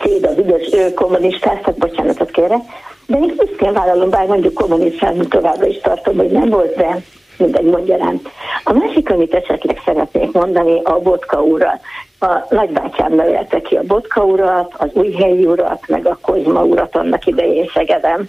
céd az ügyes kommunistásznak, bocsánatot kérek, de én büszkén vállalom, bár mondjuk kommunistán továbbra is tartom, hogy nem volt, de mindegy mondja rám. A másik, amit esetleg szeretnék mondani, a Botka urat. A nagybátyám nevelte ki a Botka urat, az Újhelyi urat, meg a Kozma urat annak idején Szegedem.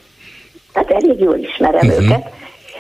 Tehát elég jól ismerem uh-huh. őket.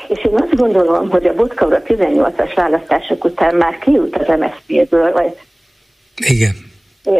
És én azt gondolom, hogy a Botka urat 18-as választások után már kiült az MSZP-ből, vagy Igen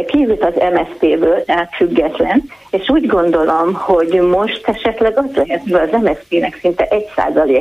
kívült az MSZP-ből, tehát független, és úgy gondolom, hogy most esetleg az lehet, hogy az MSZP-nek szinte egy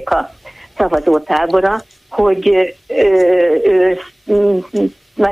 a szavazótábora, hogy ő, ő,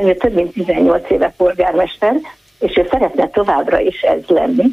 ő több mint 18 éve polgármester, és ő szeretne továbbra is ez lenni.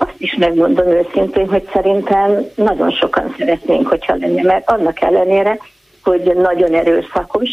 Azt is megmondom őszintén, hogy szerintem nagyon sokan szeretnénk, hogyha lenne, mert annak ellenére, hogy nagyon erőszakos,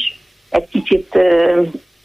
egy kicsit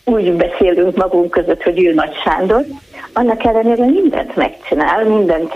úgy beszélünk magunk között, hogy ő Nagy Sándor, annak ellenére mindent megcsinál, mindent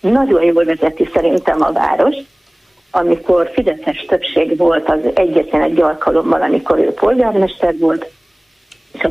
nagyon jól vezeti szerintem a város, amikor Fideszes többség volt az egyetlen egy alkalommal, amikor ő polgármester volt,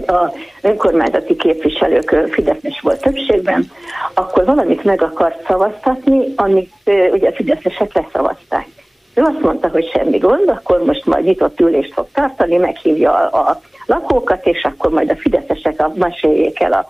a önkormányzati képviselők Fideszes volt többségben, akkor valamit meg akart szavaztatni, amit ugye a Fideszesek leszavazták. Ő azt mondta, hogy semmi gond, akkor most majd nyitott ülést fog tartani, meghívja a, a lakókat, és akkor majd a fideszesek a meséljék el a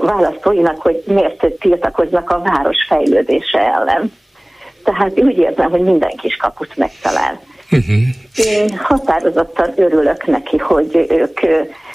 választóinak, hogy miért tiltakoznak a város fejlődése ellen. Tehát úgy érzem, hogy minden kis kaput megtalál. Uh-huh. Én határozottan örülök neki, hogy ők...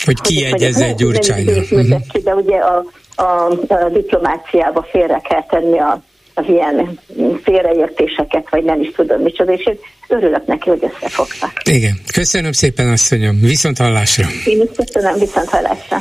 Hogy kiegyezze egy Gyurcsányon. Uh-huh. De ugye a, a, a diplomáciába félre kell tenni a az ilyen félreértéseket, vagy nem is tudom micsoda, és én örülök neki, hogy összefogtak. Igen, köszönöm szépen, asszonyom, viszont hallásra. Én is köszönöm, viszont hallásra.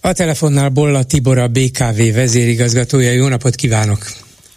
A telefonnál Bolla Tibor, a BKV vezérigazgatója. Jó napot kívánok!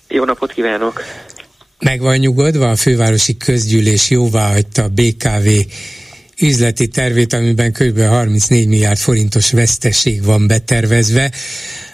Jó napot kívánok! Meg van nyugodva, a fővárosi közgyűlés jóvá hagyta a BKV üzleti tervét, amiben kb. 34 milliárd forintos veszteség van betervezve.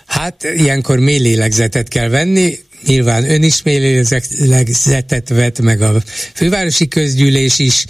Hát ilyenkor mély lélegzetet kell venni, nyilván ön is mély lélegzetet vett, meg a fővárosi közgyűlés is,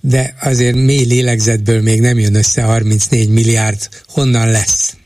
de azért mély lélegzetből még nem jön össze 34 milliárd. Honnan lesz?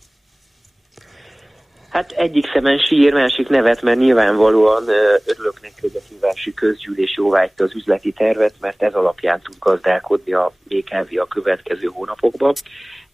Hát egyik szemen sír, másik nevet, mert nyilvánvalóan örülök neki, hogy a fővárosi közgyűlés jóvágyta az üzleti tervet, mert ez alapján tud gazdálkodni a BKV a következő hónapokban.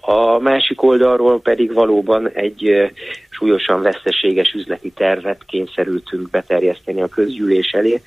A másik oldalról pedig valóban egy súlyosan veszteséges üzleti tervet kényszerültünk beterjeszteni a közgyűlés elé,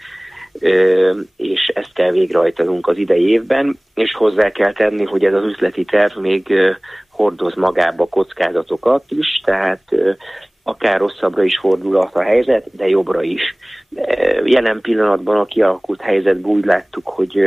és ezt kell végrehajtanunk az idei évben, és hozzá kell tenni, hogy ez az üzleti terv még hordoz magába kockázatokat is, tehát akár rosszabbra is fordulhat a helyzet, de jobbra is. Jelen pillanatban a kialakult helyzetben úgy láttuk, hogy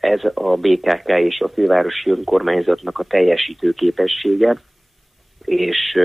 ez a BKK és a fővárosi önkormányzatnak a teljesítő képessége, és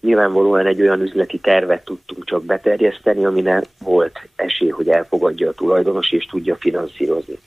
nyilvánvalóan egy olyan üzleti tervet tudtunk csak beterjeszteni, aminek volt esély, hogy elfogadja a tulajdonos és tudja finanszírozni.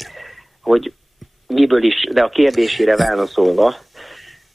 Hogy miből is, de a kérdésére válaszolva,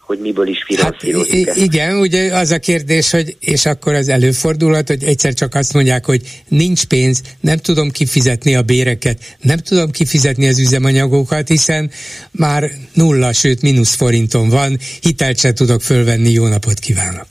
hogy miből is finanszírozik hát, Igen, ugye az a kérdés, hogy és akkor az előfordulhat, hogy egyszer csak azt mondják, hogy nincs pénz, nem tudom kifizetni a béreket, nem tudom kifizetni az üzemanyagokat, hiszen már nulla, sőt mínusz forinton van, hitelt se tudok fölvenni, jó napot kívánok!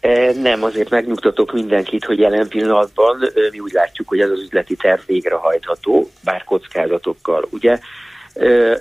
E, nem, azért megnyugtatok mindenkit, hogy jelen pillanatban mi úgy látjuk, hogy ez az üzleti terv végrehajtható, bár kockázatokkal. Ugye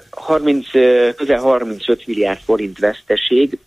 30, közel 35 milliárd forint veszteség,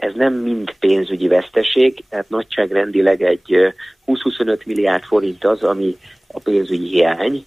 ez nem mind pénzügyi veszteség, tehát nagyságrendileg egy 20-25 milliárd forint az, ami a pénzügyi hiány,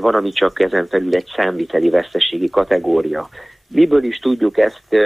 van, ami csak ezen felül egy számviteli veszteségi kategória. Miből is tudjuk ezt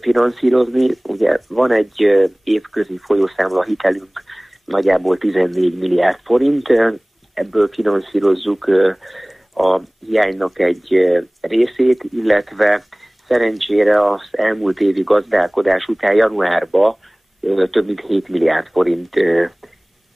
finanszírozni? Ugye van egy évközi folyószámla hitelünk, nagyjából 14 milliárd forint, ebből finanszírozzuk a hiánynak egy részét, illetve szerencsére az elmúlt évi gazdálkodás után januárban több mint 7 milliárd forint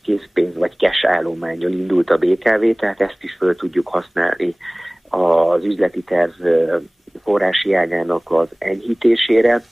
készpénz vagy cash állományjal indult a BKV, tehát ezt is föl tudjuk használni az üzleti terv forrási ágának az enyhítésére,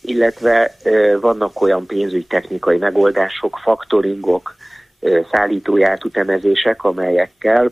illetve vannak olyan pénzügytechnikai megoldások, faktoringok, szállítói átutemezések, amelyekkel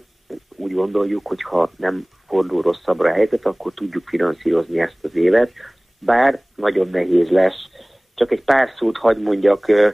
úgy gondoljuk, hogy ha nem fordul rosszabbra a helyzet, akkor tudjuk finanszírozni ezt az évet, bár nagyon nehéz lesz. Csak egy pár szót hagyd mondjak, ö,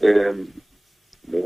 ö, ö,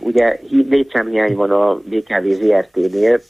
ugye létszámhiány van a BKV ZRT-nél,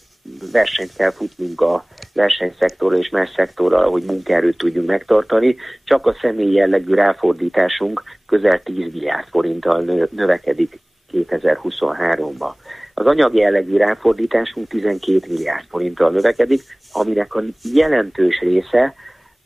versenyt kell futnunk a versenyszektorra és más szektorral, hogy munkaerőt tudjunk megtartani. Csak a személy jellegű ráfordításunk közel 10 milliárd forinttal növekedik 2023-ban. Az anyagi jellegű ráfordításunk 12 milliárd forinttal növekedik, aminek a jelentős része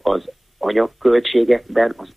az anyagköltségekben, az,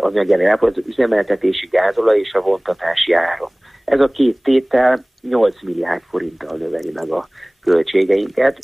az anyagi az üzemeltetési gázola és a vontatási áron. Ez a két tétel 8 milliárd forinttal növeli meg a költségeinket,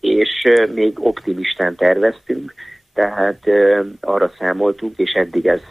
és még optimistán terveztünk, tehát arra számoltunk, és eddig ez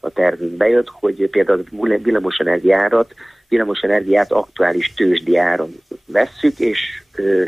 a tervünk bejött, hogy például a villamosenergiárat villamos energiát aktuális tőzsdi áron vesszük, és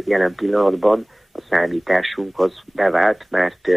jelen pillanatban a számításunk az bevált, mert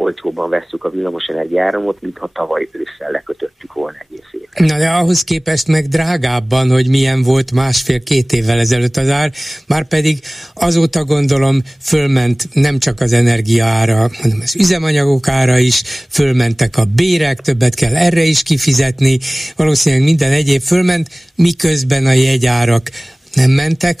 olcsóban vesszük a villamosenergia áramot, mintha tavaly ősszel lekötöttük volna egész évet. Na de ahhoz képest meg drágábban, hogy milyen volt másfél-két évvel ezelőtt az ár, már pedig azóta gondolom fölment nem csak az energia ára, hanem az üzemanyagok ára is, fölmentek a bérek, többet kell erre is kifizetni, valószínűleg minden egyéb fölment, miközben a jegyárak nem mentek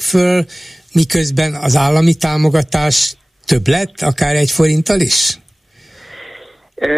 föl, miközben az állami támogatás több lett, akár egy forinttal is?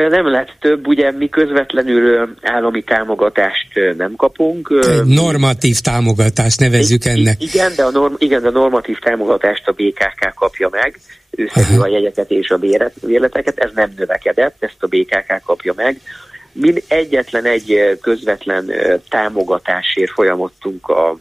Nem lett több, ugye mi közvetlenül állami támogatást nem kapunk. Normatív támogatást nevezzük ennek. Igen, de a, norm, igen, de a normatív támogatást a BKK kapja meg, ő a jegyeket és a bérleteket, ez nem növekedett, ezt a BKK kapja meg. Mi egyetlen egy közvetlen támogatásért folyamodtunk a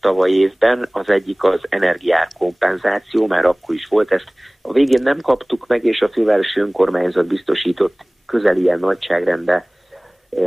tavaly évben, az egyik az energiár kompenzáció, már akkor is volt, ezt a végén nem kaptuk meg, és a fővárosi önkormányzat biztosított közel ilyen nagyságrendbe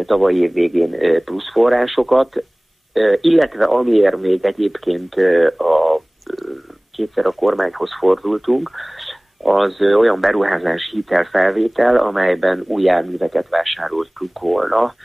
tavaly év végén plusz forrásokat, illetve amiért még egyébként a kétszer a kormányhoz fordultunk, az olyan beruházás hitelfelvétel, amelyben új járműveket vásároltunk volna,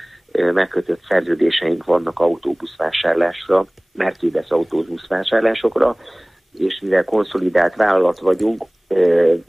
megkötött szerződéseink vannak autóbuszvásárlásra, Mercedes autóbuszvásárlásokra, és mivel konszolidált vállalat vagyunk,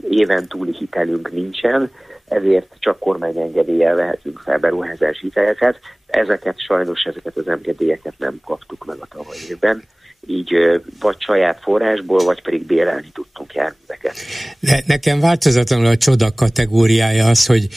éven túli hitelünk nincsen, ezért csak kormányengedéllyel vehetünk fel beruházási hiteleket. Ezeket sajnos, ezeket az engedélyeket nem kaptuk meg a tavaly évben így vagy saját forrásból, vagy pedig bérelni tudtunk járműveket. De nekem változatlanul a csoda kategóriája az, hogy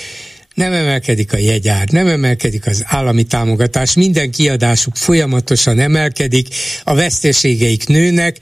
nem emelkedik a jegyár, nem emelkedik az állami támogatás, minden kiadásuk folyamatosan emelkedik, a veszteségeik nőnek.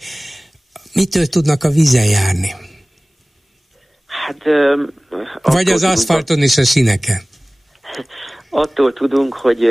Mitől tudnak a vízen járni? Hát, Vagy az aszfalton és a sineken? Attól tudunk, hogy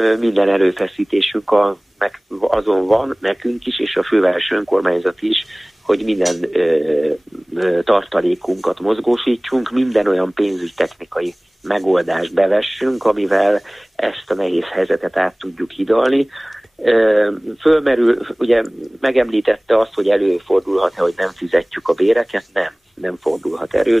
minden erőfeszítésünk a meg azon van nekünk is, és a főváros önkormányzat is, hogy minden ö, ö, tartalékunkat mozgósítsunk, minden olyan pénzügytechnikai megoldást bevessünk, amivel ezt a nehéz helyzetet át tudjuk hidalni. Ö, fölmerül, ugye megemlítette azt, hogy előfordulhat-e, hogy nem fizetjük a béreket, nem, nem fordulhat elő,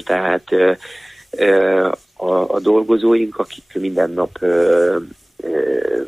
tehát ö, ö, a, a dolgozóink, akik minden nap ö, ö,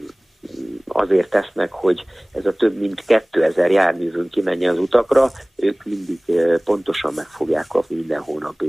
azért tesznek, hogy ez a több mint 2000 járművünk kimenjen az utakra, ők mindig pontosan meg fogják kapni minden hónap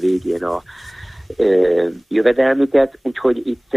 végén a jövedelmüket, úgyhogy itt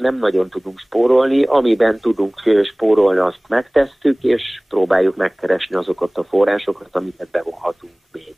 nem nagyon tudunk spórolni, amiben tudunk spórolni, azt megtesszük, és próbáljuk megkeresni azokat a forrásokat, amiket bevonhatunk még.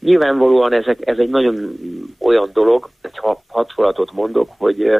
Nyilvánvalóan ezek, ez egy nagyon olyan dolog, egy hatfolatot mondok, hogy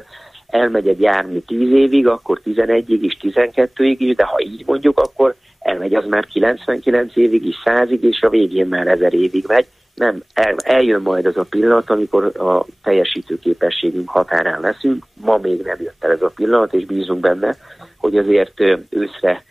elmegy egy jármű 10 évig, akkor 11-ig is, 12-ig is, de ha így mondjuk, akkor elmegy az már 99 évig is, 100-ig, és a végén már 1000 évig megy. Nem, el, eljön majd az a pillanat, amikor a teljesítő képességünk határán leszünk. Ma még nem jött el ez a pillanat, és bízunk benne, hogy azért őszre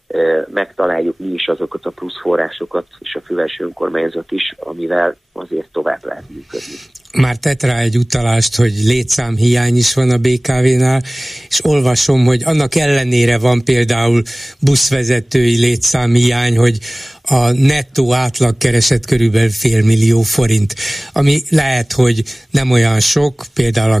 megtaláljuk mi is azokat a plusz forrásokat, és a fővárosi önkormányzat is, amivel azért tovább lehet működni. Már tett rá egy utalást, hogy létszámhiány is van a BKV-nál, és olvasom, hogy annak ellenére van például buszvezetői létszámhiány, hogy a nettó átlag keresett körülbelül fél millió forint, ami lehet, hogy nem olyan sok, például a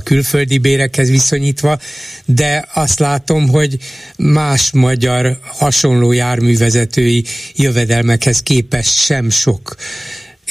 külföldi bérekhez viszonyítva, de azt látom, hogy más magyar hasonló járművezetői jövedelmekhez képest sem sok.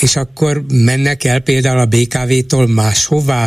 És akkor mennek el például a BKV-tól máshová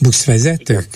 buszvezetők?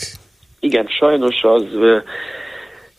Igen, sajnos az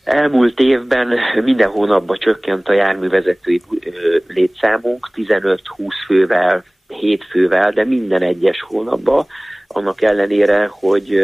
Elmúlt évben minden hónapban csökkent a járművezetői létszámunk 15-20 fővel, 7 fővel, de minden egyes hónapban, annak ellenére, hogy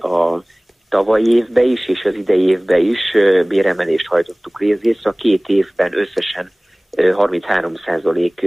a tavaly évben is és az idei évben is béremelést hajtottuk részészre. A két évben összesen 33 százalék,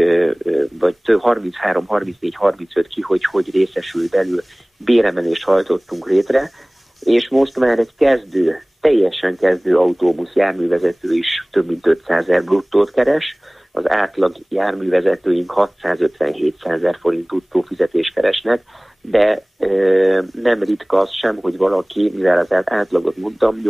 vagy 33, 34, 35 ki, hogy hogy részesül belül. Béremelést hajtottunk létre, és most már egy kezdő teljesen kezdő autóbusz járművezető is több mint 500 ezer bruttót keres, az átlag járművezetőink 657 ezer forint bruttó fizetés keresnek, de ö, nem ritka az sem, hogy valaki, mivel az átlagot mondtam,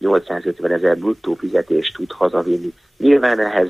800-850 ezer bruttó fizetést tud hazavinni. Nyilván ehhez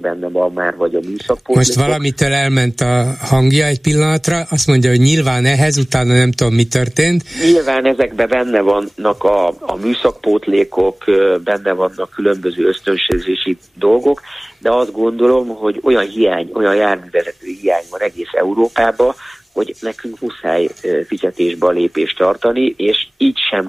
benne van már, vagy a műszakpótlékok. Most valamitől elment a hangja egy pillanatra, azt mondja, hogy nyilván ehhez, utána nem tudom, mi történt. Nyilván ezekben benne vannak a, a műszakpótlékok, benne vannak különböző ösztönsézési dolgok, de azt gondolom, hogy olyan hiány, olyan járművezető hiány van egész Európában, hogy nekünk muszáj fizetésbe a lépést tartani, és így sem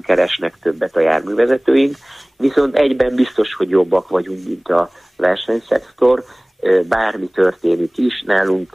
keresnek többet a járművezetőink, viszont egyben biztos, hogy jobbak vagyunk, mint a versenyszektor, bármi történik is, nálunk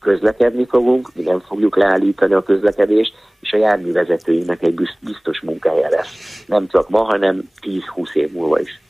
közlekedni fogunk, mi nem fogjuk leállítani a közlekedést, és a járművezetőinknek egy biztos munkája lesz. Nem csak ma, hanem 10-20 év múlva is.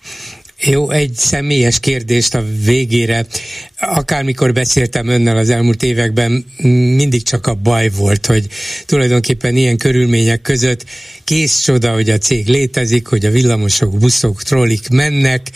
Jó, egy személyes kérdést a végére. Akármikor beszéltem önnel az elmúlt években, mindig csak a baj volt, hogy tulajdonképpen ilyen körülmények között kész csoda, hogy a cég létezik, hogy a villamosok, buszok, trollik mennek,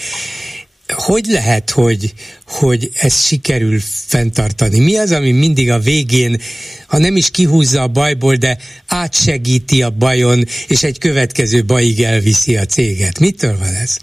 hogy lehet, hogy, hogy ezt sikerül fenntartani? Mi az, ami mindig a végén, ha nem is kihúzza a bajból, de átsegíti a bajon, és egy következő bajig elviszi a céget? Mitől van ez?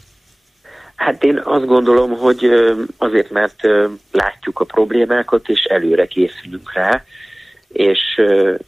Hát én azt gondolom, hogy azért, mert látjuk a problémákat, és előre készülünk rá, és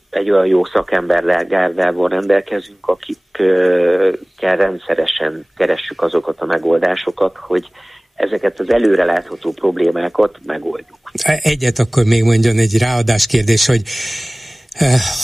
egy olyan jó szakember gárdával rendelkezünk, akikkel rendszeresen keressük azokat a megoldásokat, hogy ezeket az előrelátható problémákat megoldjuk. Egyet akkor még mondjon egy ráadás kérdés, hogy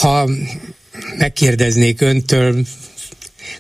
ha megkérdeznék öntől,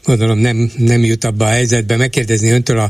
gondolom nem, nem jut abba a helyzetbe, megkérdezni öntől a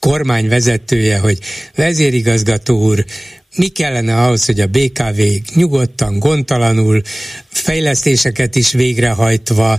kormány vezetője, hogy vezérigazgató úr, mi kellene ahhoz, hogy a BKV nyugodtan, gondtalanul, fejlesztéseket is végrehajtva,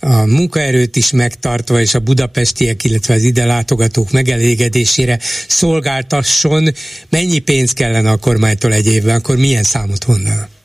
a munkaerőt is megtartva, és a budapestiek, illetve az ide látogatók megelégedésére szolgáltasson, mennyi pénz kellene a kormánytól egy évben, akkor milyen számot mondanak?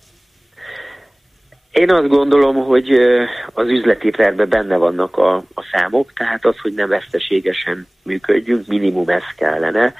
Én azt gondolom, hogy az üzleti tervben benne vannak a, a számok, tehát az, hogy nem veszteségesen működjünk, minimum ez kellene,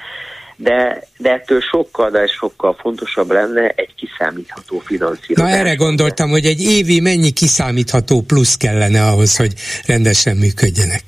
de, de ettől sokkal, de sokkal fontosabb lenne egy kiszámítható finanszírozás. Na erre gondoltam, hogy egy évi mennyi kiszámítható plusz kellene ahhoz, hogy rendesen működjenek.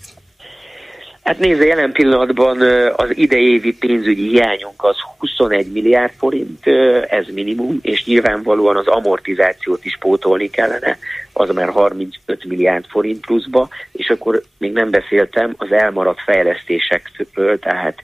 Hát nézze, jelen pillanatban az idejévi pénzügyi hiányunk az 21 milliárd forint, ez minimum, és nyilvánvalóan az amortizációt is pótolni kellene, az már 35 milliárd forint pluszba, és akkor még nem beszéltem az elmaradt fejlesztésekről, tehát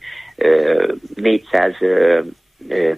400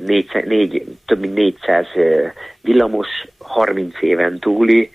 4, 4, több mint 400 villamos, 30 éven túli,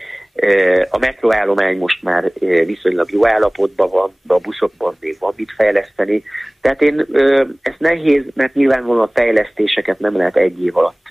a metróállomány most már viszonylag jó állapotban van, de a buszokban még van mit fejleszteni. Tehát én, ez nehéz, mert nyilvánvalóan a fejlesztéseket nem lehet egy év alatt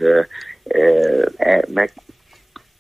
e, meg,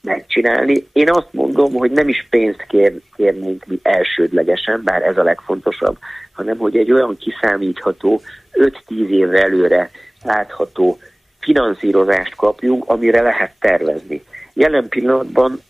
megcsinálni. Én azt mondom, hogy nem is pénzt kér, kérnénk mi elsődlegesen, bár ez a legfontosabb, hanem hogy egy olyan kiszámítható, 5-10 évre előre látható finanszírozást kapjunk, amire lehet tervezni. Jelen pillanatban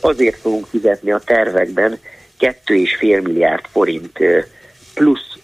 azért fogunk fizetni a tervekben 2,5 milliárd forint plusz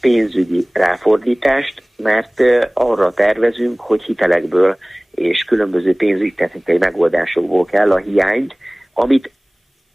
pénzügyi ráfordítást, mert arra tervezünk, hogy hitelekből és különböző pénzügyi technikai megoldásokból kell a hiányt, amit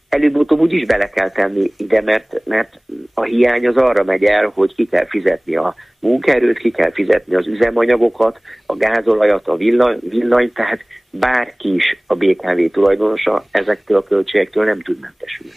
előbb-utóbb úgy is bele kell tenni ide, mert, mert a hiány az arra megy el, hogy ki kell fizetni a munkaerőt, ki kell fizetni az üzemanyagokat, a gázolajat, a villany, villany tehát bárki is a BKV tulajdonosa ezektől a költségektől nem tud mentesülni.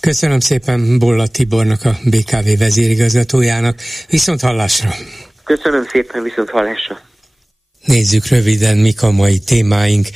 Köszönöm szépen Bolla Tibornak, a BKV vezérigazgatójának. Viszont hallásra! Köszönöm szépen, viszont hallásra! Nézzük röviden, mik a mai témáink.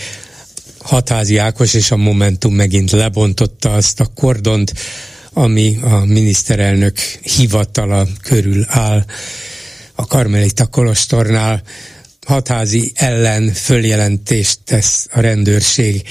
Hatházi Ákos és a Momentum megint lebontotta azt a kordont, ami a miniszterelnök hivatala körül áll a Karmelita Kolostornál. Hatházi ellen följelentést tesz a rendőrség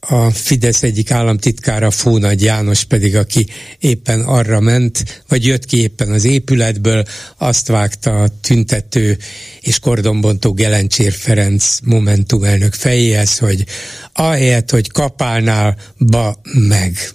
a Fidesz egyik államtitkára Fónagy János pedig, aki éppen arra ment, vagy jött ki éppen az épületből, azt vágta a tüntető és kordonbontó Gelencsér Ferenc Momentum elnök fejéhez, hogy ahelyett, hogy kapálnál, ba meg.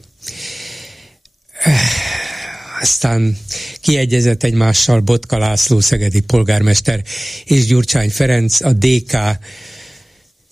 Aztán kiegyezett egymással Botka László, szegedi polgármester és Gyurcsány Ferenc, a DK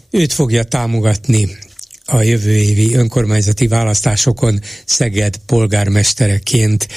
őt fogja támogatni a jövő évi önkormányzati választásokon Szeged polgármestereként,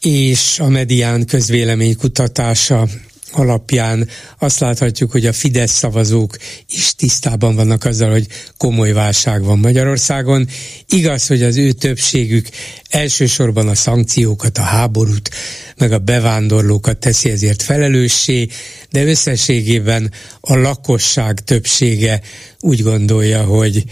és a medián közvélemény kutatása alapján azt láthatjuk, hogy a Fidesz szavazók is tisztában vannak azzal, hogy komoly válság van Magyarországon. Igaz, hogy az ő többségük elsősorban a szankciókat, a háborút, meg a bevándorlókat teszi ezért felelőssé, de összességében a lakosság többsége úgy gondolja, hogy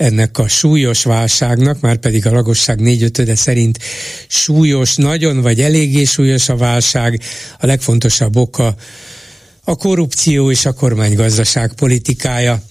ennek a súlyos válságnak, már pedig a lakosság négyötöde szerint súlyos, nagyon vagy eléggé súlyos a válság, a legfontosabb oka a korrupció és a kormánygazdaság politikája.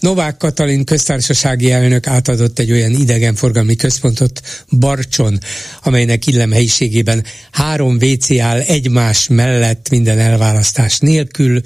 Novák Katalin köztársasági elnök átadott egy olyan idegenforgalmi központot Barcson, amelynek illemhelyiségében három WC áll egymás mellett minden elválasztás nélkül.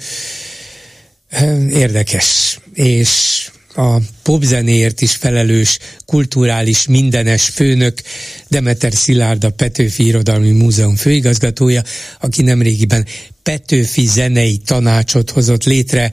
Érdekes, és a popzenéért is felelős kulturális mindenes főnök, Demeter Szilárd a Petőfi Irodalmi Múzeum főigazgatója, aki nemrégiben Petőfi zenei tanácsot hozott létre,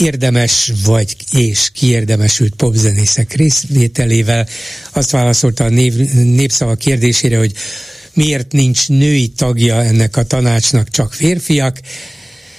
érdemes vagy és kiérdemesült popzenészek részvételével. Azt válaszolta a név, népszava kérdésére, hogy miért nincs női tagja ennek a tanácsnak, csak férfiak.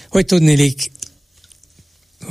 Hogy tudnélik,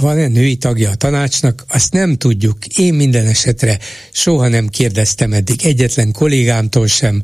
van-e női tagja a tanácsnak, azt nem tudjuk. Én minden esetre soha nem kérdeztem eddig egyetlen kollégámtól sem,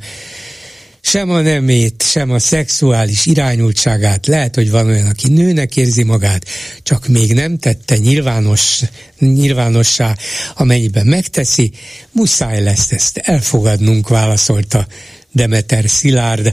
sem a nemét, sem a szexuális irányultságát. Lehet, hogy van olyan, aki nőnek érzi magát, csak még nem tette nyilvános, nyilvánossá, amennyiben megteszi, muszáj lesz ezt elfogadnunk, válaszolta Demeter Szilárd.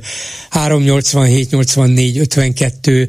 387 84 52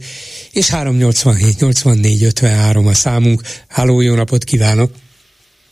és 387 84 53 a számunk. Háló, jó napot kívánok!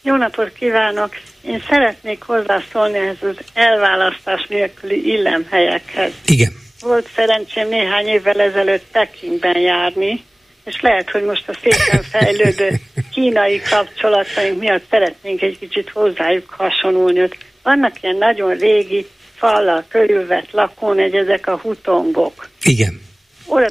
Jó napot kívánok! Én szeretnék hozzászólni ehhez az elválasztás nélküli illemhelyekhez. Igen. Volt szerencsém néhány évvel ezelőtt Pekingben járni, és lehet, hogy most a szépen fejlődő kínai kapcsolataink miatt szeretnénk egy kicsit hozzájuk hasonulni. Vannak ilyen nagyon régi, fallal körülvett lakónegy, ezek a hutongok. Igen. Oda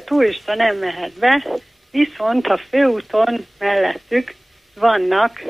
turista nem mehet be, viszont a főúton mellettük vannak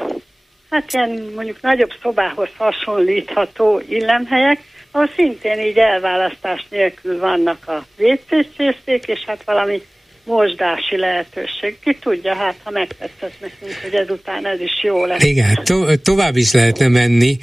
hát ilyen mondjuk nagyobb szobához hasonlítható illemhelyek, ahol szintén így elválasztás nélkül vannak a WC és hát valami mosdási lehetőség. Ki tudja, hát ha megtetszett nekünk, hogy ezután ez is jó lesz. Igen, to- tovább is lehetne menni.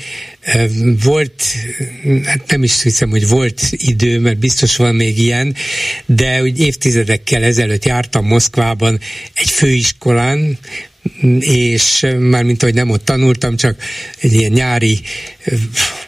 Volt, hát nem is hiszem, hogy volt idő, mert biztos van még ilyen, de úgy évtizedekkel ezelőtt jártam Moszkvában egy főiskolán, és mint hogy nem ott tanultam, csak egy ilyen nyári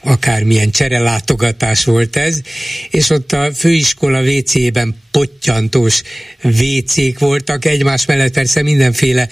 akármilyen cserelátogatás volt ez, és ott a főiskola WC-ben pottyantós WC-k voltak, egymás mellett persze mindenféle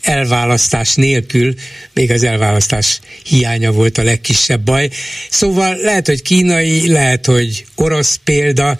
elválasztás nélkül, még az elválasztás hiánya volt a legkisebb baj. Szóval lehet, hogy kínai, lehet, hogy orosz példa,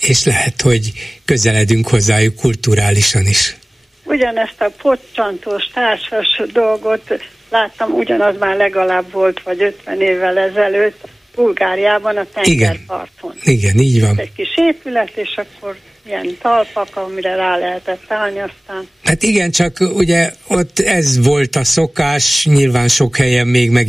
és lehet, hogy közeledünk hozzájuk kulturálisan is ugyanezt a potcsantós társas dolgot láttam, ugyanaz már legalább volt, vagy 50 évvel ezelőtt, Bulgáriában a tengerparton. Igen, Igen így van. Egy kis épület, és akkor ilyen talpak, amire rá lehetett állni aztán. Hát igen, csak ugye ott ez volt a szokás, nyilván sok helyen még meg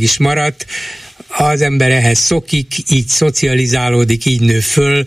is maradt, az ember ehhez szokik, így szocializálódik, így nő föl,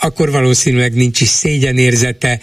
akkor valószínűleg nincs is szégyenérzete,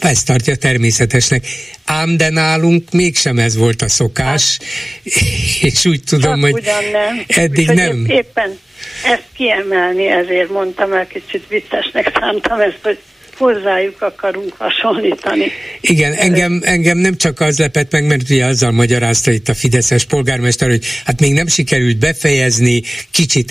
ezt tartja természetesnek. Ám de nálunk mégsem ez volt a szokás, hát, és úgy tudom, hogy nem. eddig Úgy, nem. Éppen ezt kiemelni, ezért mondtam el, kicsit viccesnek szántam ezt, hogy hozzájuk akarunk hasonlítani. Igen, engem, engem nem csak az lepett meg, mert ugye azzal magyarázta itt a Fideszes polgármester, hogy hát még nem sikerült befejezni, kicsit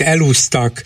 elúsztak,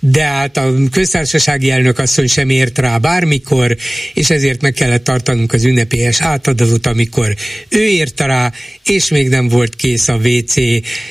de hát a köztársasági elnök asszony sem ért rá bármikor, és ezért meg kellett tartanunk az ünnepélyes átadatot, amikor ő ért rá, és még nem volt kész a WC,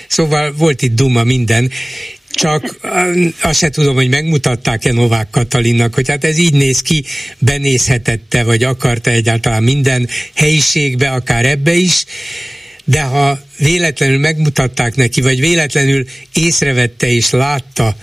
szóval volt itt duma minden, csak azt se tudom, hogy megmutatták-e Novák Katalinnak, hogy hát ez így néz ki, benézhetette, vagy akarta egyáltalán minden helyiségbe, akár ebbe is, de ha véletlenül megmutatták neki, vagy véletlenül észrevette és látta,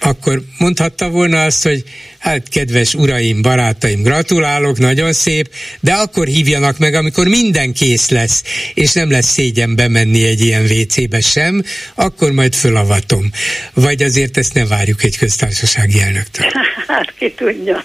akkor mondhatta volna azt, hogy hát kedves uraim, barátaim, gratulálok, nagyon szép, de akkor hívjanak meg, amikor minden kész lesz, és nem lesz szégyen bemenni egy ilyen WC-be sem, akkor majd fölavatom. Vagy azért ezt ne várjuk egy köztársasági elnöktől. Hát ki tudja.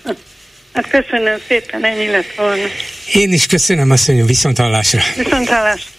Hát köszönöm szépen, ennyi lett volna. Én is köszönöm, azt mondjam, viszont hallásra. Viszont hallásra.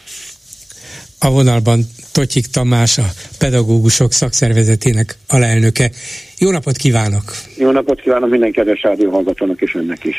A vonalban Totyik Tamás, a pedagógusok szakszervezetének alelnöke. Jó napot kívánok! Jó napot kívánok minden kedves hallgatónak és önnek is.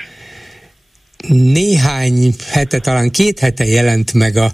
Néhány hete, talán két hete jelent meg a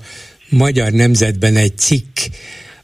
Magyar Nemzetben egy cikk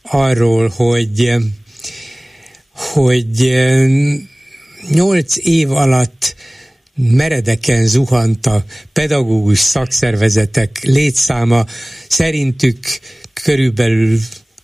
arról, hogy hogy nyolc év alatt meredeken zuhant a pedagógus szakszervezetek létszáma, szerintük körülbelül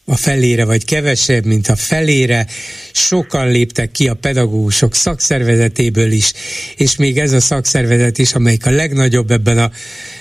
a felére, vagy kevesebb, mint a felére. Sokan léptek ki a pedagógusok szakszervezetéből is, és még ez a szakszervezet is, amelyik a legnagyobb ebben, a,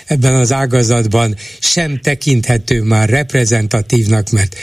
ebben az ágazatban, sem tekinthető már reprezentatívnak, mert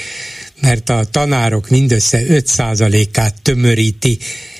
mert a tanárok mindössze 5%-át tömöríti.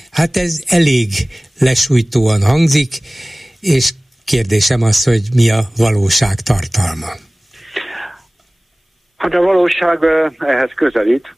Hát ez elég lesújtóan hangzik, és kérdésem az, hogy mi a valóság tartalma. Hát a valóság ehhez közelít.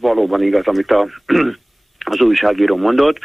Valóban igaz, amit a, az újságíró mondott.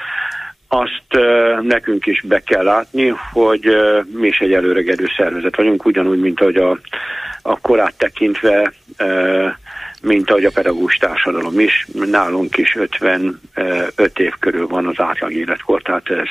Azt nekünk is be kell látni, hogy mi is egy előregedő szervezet vagyunk, ugyanúgy, mint ahogy a, a korát tekintve mint ahogy a pedagógus társadalom is. Nálunk is 55 év körül van az átlag életkor, tehát ez,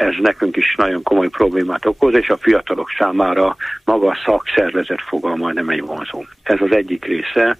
ez nekünk is nagyon komoly problémát okoz, és a fiatalok számára maga a szakszervezet fogalma nem egy vonzó. Ez az egyik része.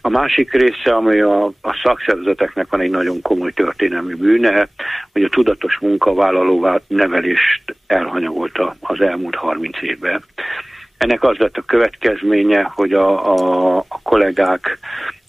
A másik része, ami a, a szakszervezeteknek van egy nagyon komoly történelmi bűne, hogy a tudatos munkavállalóvá nevelést elhanyagolta az elmúlt 30 évben. Ennek az lett a következménye, hogy a, a, a kollégák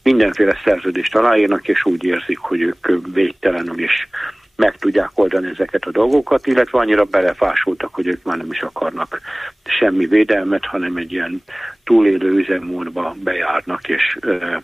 mindenféle szerződést aláírnak, és úgy érzik, hogy ők végtelenül is meg tudják oldani ezeket a dolgokat, illetve annyira belefásultak, hogy ők már nem is akarnak semmi védelmet, hanem egy ilyen túlélő üzemmódba bejárnak, és ö,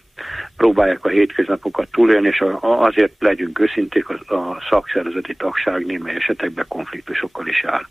próbálják a hétköznapokat túlélni, és a, azért legyünk őszinték, a, a szakszervezeti tagság némely esetekben konfliktusokkal is áll.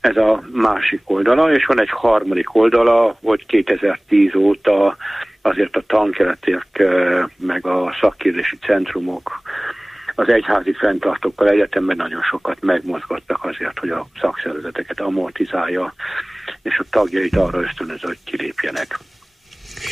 Ez a másik oldala, és van egy harmadik oldala, hogy 2010 óta azért a tankeletek meg a szakképzési centrumok az egyházi fenntartókkal egyetemben nagyon sokat megmozgattak azért, hogy a szakszervezeteket amortizálja, és a tagjait arra ösztönöző, hogy kilépjenek.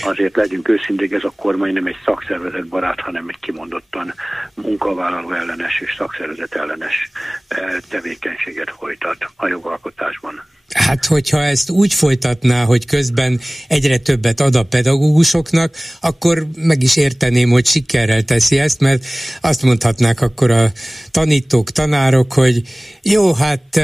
Azért legyünk őszinték, ez a kormány nem egy szakszervezet barát, hanem egy kimondottan munkavállaló ellenes és szakszervezet ellenes eh, tevékenységet folytat a jogalkotásban. Hát, hogyha ezt úgy folytatná, hogy közben egyre többet ad a pedagógusoknak, akkor meg is érteném, hogy sikerrel teszi ezt, mert azt mondhatnák akkor a tanítók, tanárok, hogy jó, hát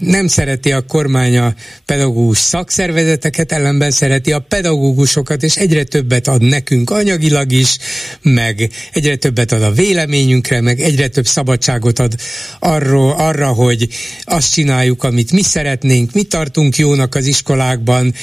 nem szereti a kormány a pedagógus szakszervezeteket, ellenben szereti a pedagógusokat, és egyre többet ad nekünk anyagilag is, meg egyre többet ad a véleményünkre, meg egyre több szabadságot ad arról, arra, hogy azt csináljuk, amit mi szeretnénk, mit tartunk jónak az iskolákban,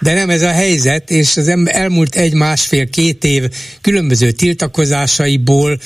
de nem ez a helyzet, és az elmúlt egy, másfél, két év különböző tiltakozásaiból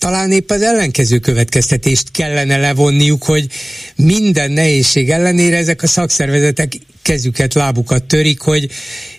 talán épp az ellenkező következtetést kellene levonniuk, hogy minden nehézség ellenére ezek a szakszervezetek kezüket, lábukat törik, hogy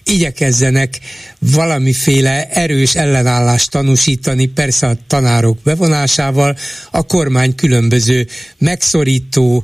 igyekezzenek valamiféle erős ellenállást tanúsítani, persze a tanárok bevonásával, a kormány különböző megszorító,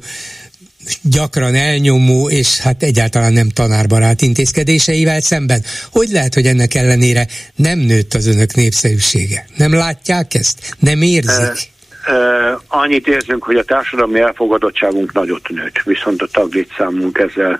gyakran elnyomó és hát egyáltalán nem tanárbarát intézkedéseivel szemben. Hogy lehet, hogy ennek ellenére nem nőtt az önök népszerűsége? Nem látják ezt? Nem érzik? Uh, annyit érzünk, hogy a társadalmi elfogadottságunk nagyot nőtt, viszont a taglétszámunk ezzel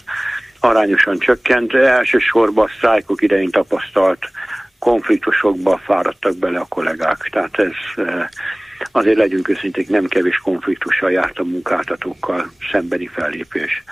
arányosan csökkent. Elsősorban a sztrájkok idején tapasztalt konfliktusokba fáradtak bele a kollégák. Tehát ez uh, azért legyünk őszinték, nem kevés konfliktussal járt a munkáltatókkal szembeni fellépés.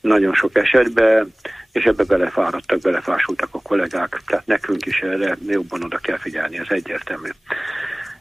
Nagyon sok esetben, és ebbe belefáradtak, belefásultak a kollégák, tehát nekünk is erre jobban oda kell figyelni, ez egyértelmű.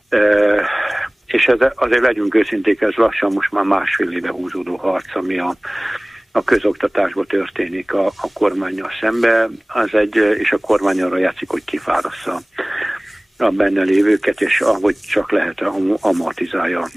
E, és ez, azért legyünk őszinték, ez lassan most már másfél éve húzódó harc, ami a, a közoktatásban történik a, a kormányjal szembe, az egy, és a kormány arra játszik, hogy kifárassza a benne lévőket, és ahogy csak lehet amortizálja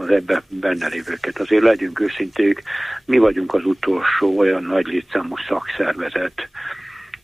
az ebbe benne lévőket. Azért legyünk őszinték, mi vagyunk az utolsó olyan nagy létszámú szakszervezet,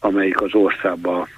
amelyik az országba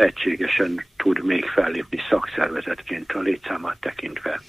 egységesen tud még fellépni szakszervezetként a létszámát tekintve.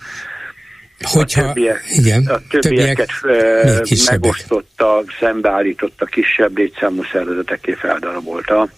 Hogyha, a többiek, igen, a többieket többiek megosztotta, szembeállította kisebb létszámú szervezeteké feldarabolta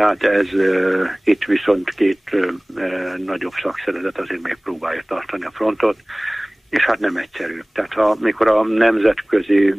tehát ez itt viszont két nagyobb szakszervezet azért még próbálja tartani a frontot, és hát nem egyszerű. Tehát ha, mikor a nemzetközi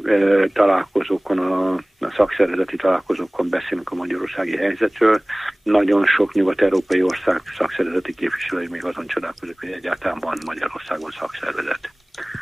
találkozókon, a, a szakszervezeti találkozókon beszélünk a magyarországi helyzetről, nagyon sok nyugat-európai ország szakszervezeti képviselői még azon csodálkozik, hogy egyáltalán van Magyarországon szakszervezet.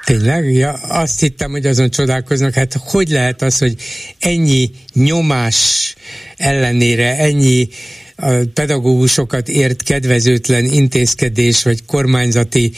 Tényleg? Ja, azt hittem, hogy azon csodálkoznak, hát hogy lehet az, hogy ennyi nyomás ellenére, ennyi a pedagógusokat ért kedvezőtlen intézkedés, vagy kormányzati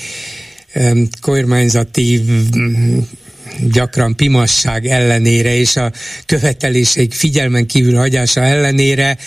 kormányzati gyakran pimasság ellenére és a követelések figyelmen kívül hagyása ellenére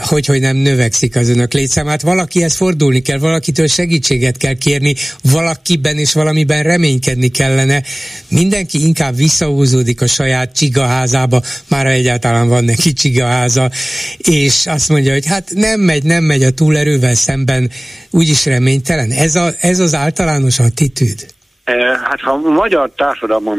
hogy, hogy nem növekszik az önök létszámát. Valakihez fordulni kell, valakitől segítséget kell kérni, valakiben és valamiben reménykedni kellene. Mindenki inkább visszahúzódik a saját csigaházába, már egyáltalán van neki csigaháza, és azt mondja, hogy hát nem megy, nem megy a túlerővel szemben, úgyis reménytelen. Ez, a, ez az általános attitűd? Eh, hát ha a magyar társadalmon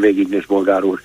végignéz, bolgár úr,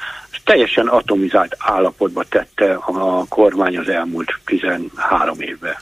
teljesen atomizált állapotba tette a kormány az elmúlt 13 évben.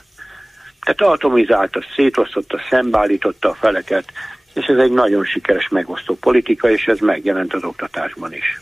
Tehát atomizálta, szétosztotta, szembeállította a feleket, és ez egy nagyon sikeres megosztó politika, és ez megjelent az oktatásban is.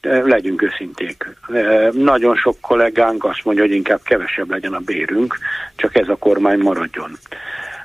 De legyünk őszinték. E, nagyon sok kollégánk azt mondja, hogy inkább kevesebb legyen a bérünk, csak ez a kormány maradjon.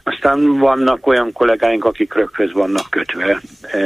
Aztán vannak olyan kollégáink, akik röghöz vannak kötve, e,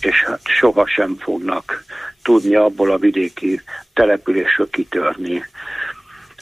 és hát sohasem fognak tudni abból a vidéki településről kitörni,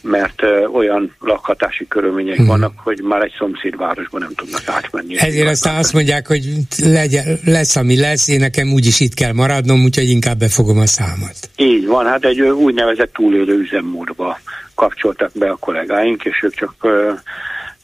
mert olyan lakhatási körülmények hmm. vannak, hogy már egy szomszédvárosban nem tudnak átmenni. Ezért aztán azt mondják, hogy legyen, lesz, ami lesz, én nekem úgyis itt kell maradnom, úgyhogy inkább befogom a számot. Így van, hát egy úgynevezett túlélő üzemmódba kapcsoltak be a kollégáink, és ők csak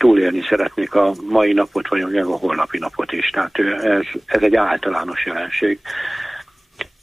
túlélni szeretnék a mai napot, vagy a holnapi napot is. Tehát ez, ez egy általános jelenség.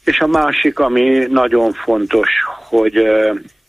És a másik, ami nagyon fontos, hogy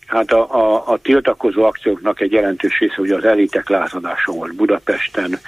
hát a, a, a tiltakozó akcióknak egy jelentős része ugye az elitek lázadása volt Budapesten,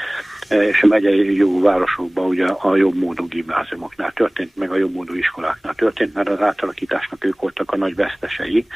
és a megyei jó városokban ugye a jobb módú gimnáziumoknál történt, meg a jobb módú iskoláknál történt, mert az átalakításnak ők voltak a nagy vesztesei.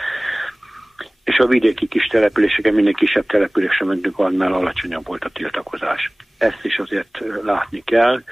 És a vidéki kis településeken, minél kisebb településre mentünk, annál alacsonyabb volt a tiltakozás. Ezt is azért látni kell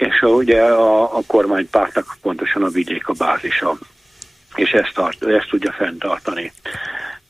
és ugye a, a kormánypártnak pontosan a vidék a bázisa, és ezt, tart, ezt tudja fenntartani.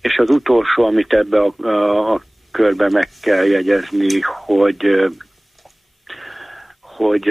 És az utolsó, amit ebbe a, a, a körbe meg kell jegyezni, hogy hogy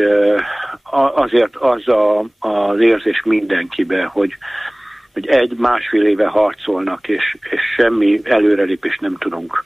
azért az a, az érzés mindenkibe, hogy, hogy egy másfél éve harcolnak, és, és semmi előrelépést nem tudunk,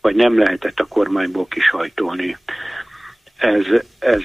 vagy nem lehetett a kormányból kisajtolni ez, ez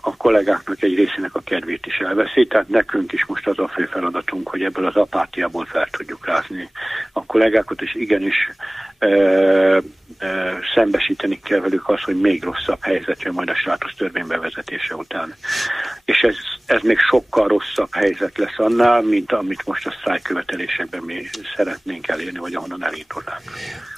a kollégáknak egy részének a kedvét is elveszi, tehát nekünk is most az a fő feladatunk, hogy ebből az apátiából fel tudjuk rázni a kollégákat, és igenis szembesíteni kell velük az, hogy még rosszabb helyzet jön majd a státusz törvény bevezetése után. És ez, ez még sokkal rosszabb helyzet lesz annál, mint amit most a szájkövetelésekben mi szeretnénk elérni, vagy ahonnan elindulnánk.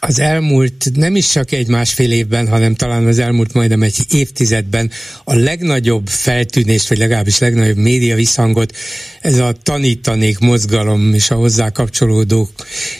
Az elmúlt nem is csak egy másfél évben, hanem talán az elmúlt majdnem egy évtizedben a legnagyobb feltűnést, vagy legalábbis legnagyobb média visszhangot ez a tanítanék mozgalom és a hozzá kapcsolódó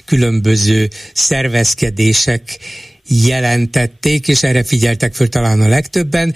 különböző szervezkedések jelentették, és erre figyeltek föl talán a legtöbben,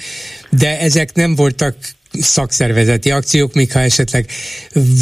de ezek nem voltak szakszervezeti akciók, még ha esetleg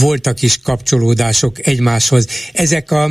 voltak is kapcsolódások egymáshoz. Ezek a,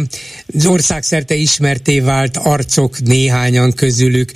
az országszerte ismerté vált arcok néhányan közülük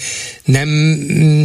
nem,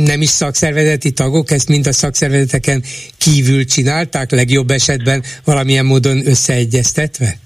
nem is szakszervezeti tagok, ezt mind a szakszervezeteken kívül csinálták, legjobb esetben valamilyen módon összeegyeztetve?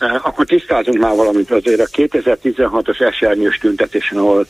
Eh, akkor tisztázunk már valamit azért. A 2016-os esernyős tüntetésen, ahol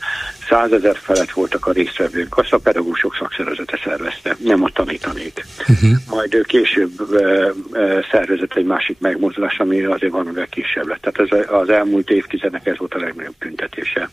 százezer felett voltak a résztvevők, azt a pedagógusok szakszervezete szervezte, nem a tanítanék. Uh-huh. Majd később e, e, szervezett egy másik megmozdulás, ami azért valamivel kisebb lett. Tehát ez az elmúlt évtizednek ez volt a legnagyobb tüntetése.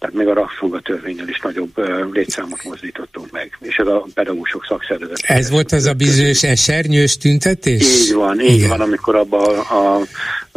Tehát még a rabszolgatörvényel is nagyobb létszámot mozdítottunk meg, és ez a pedagógusok szakszervezet. Ez volt az a bizonyos esernyős tüntetés? Így van, így Igen. van, amikor abban a, a,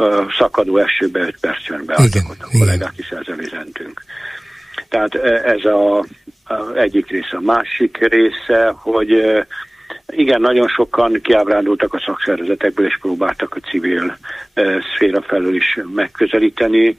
a szakadó esőbe 5 perc jön be, azokat a kollégák, hiszen üzentünk. Tehát ez a, a egyik része. A másik része, hogy igen, nagyon sokan kiábrándultak a szakszervezetekből, és próbáltak a civil szféra felől is megközelíteni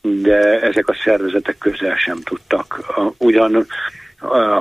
de ezek a szervezetek közel sem tudtak. Ugyan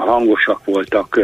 hangosak voltak,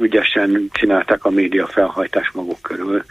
ügyesen csinálták a média felhajtás maguk körül,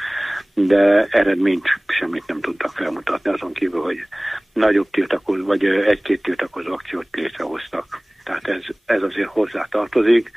de eredményt semmit nem tudtak felmutatni, azon kívül, hogy nagyobb tiltakozó, vagy egy-két tiltakozó akciót létrehoztak. Tehát ez, ez azért hozzá tartozik.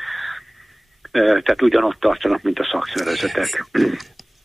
Tehát ugyanott tartanak, mint a szakszervezetek.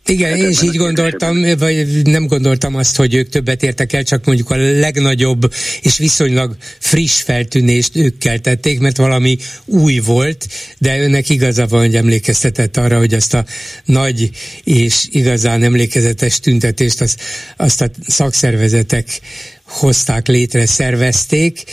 Igen, én is így gondoltam, vagy nem gondoltam azt, hogy ők többet értek el, csak mondjuk a legnagyobb és viszonylag friss feltűnést ők keltették, mert valami új volt, de önnek igaza van, hogy emlékeztetett arra, hogy azt a nagy és igazán emlékezetes tüntetést azt, azt a szakszervezetek hozták létre, szervezték,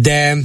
de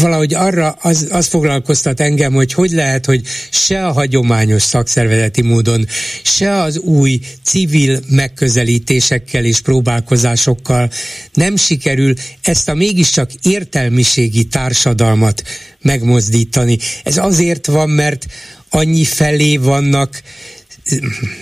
valahogy arra az, az foglalkoztat engem, hogy hogy lehet, hogy se a hagyományos szakszervezeti módon, se az új civil megközelítésekkel és próbálkozásokkal nem sikerül ezt a mégiscsak értelmiségi társadalmat megmozdítani. Ez azért van, mert annyi felé vannak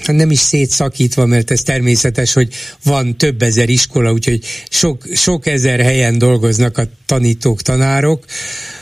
nem is szétszakítva, mert ez természetes, hogy van több ezer iskola, úgyhogy sok, sok ezer helyen dolgoznak a tanítók, tanárok,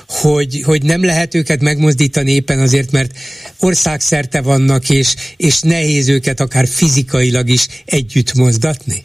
hogy, hogy nem lehet őket megmozdítani éppen azért, mert országszerte vannak, és, és nehéz őket akár fizikailag is együtt mozdatni?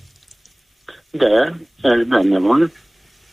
De, ez benne van.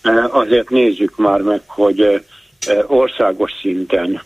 E, azért nézzük már meg, hogy e, országos szinten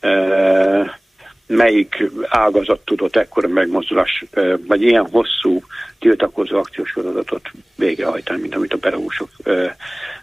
e, melyik ágazat tudott ekkora megmozdulás, vagy ilyen hosszú tiltakozó akciósorozatot végrehajtani, mint amit a pedagógusok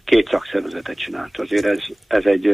két szakszervezetet csinált. Azért ez, ez egy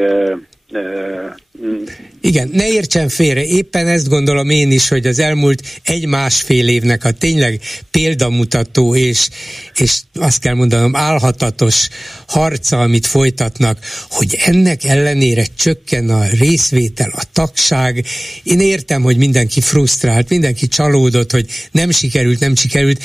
igen, ne értsen félre, éppen ezt gondolom én is, hogy az elmúlt egy-másfél évnek a tényleg példamutató és, és azt kell mondanom álhatatos harca, amit folytatnak, hogy ennek ellenére csökken a részvétel, a tagság. Én értem, hogy mindenki frusztrált, mindenki csalódott, hogy nem sikerült, nem sikerült,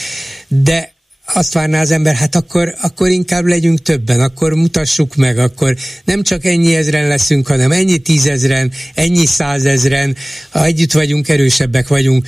de azt várná az ember, hát akkor, akkor inkább legyünk többen, akkor mutassuk meg, akkor nem csak ennyi ezren leszünk, hanem ennyi tízezren, ennyi százezren, ha együtt vagyunk, erősebbek vagyunk.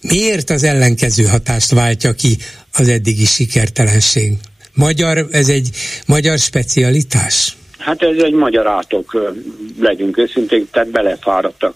Miért az ellenkező hatást váltja ki az eddigi sikertelenség? Magyar, ez egy magyar specialitás? Hát ez egy magyar átok, legyünk őszintén, tehát belefáradtak.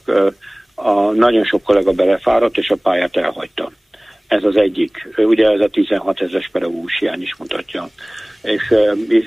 A, nagyon sok kollega belefáradt, és a pályát elhagyta. Ez az egyik. Ugye ez a 16 ezeres pedagógus hiány is mutatja. És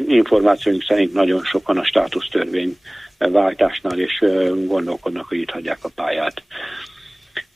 információink szerint nagyon sokan a státusztörvény váltásnál is gondolkodnak, hogy itt hagyják a pályát.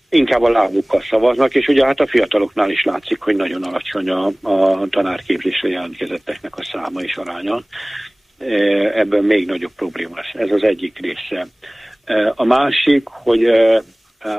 Inkább a lábukkal szavaznak, és ugye hát a fiataloknál is látszik, hogy nagyon alacsony a, a tanárképzésre jelentkezetteknek a száma és aránya. Ebből még nagyobb probléma lesz. Ez az egyik része. A másik, hogy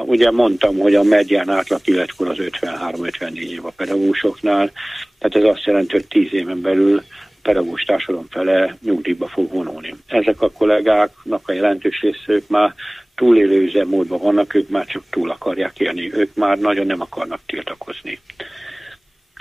Ugye mondtam, hogy a medián átlag életkor az 53-54 év a pedagógusoknál, tehát ez azt jelenti, hogy 10 éven belül pedagógus társadalom fele nyugdíjba fog vonulni. Ezek a kollégáknak a jelentős részük már túlélő üzemmódban vannak, ők már csak túl akarják élni, ők már nagyon nem akarnak tiltakozni.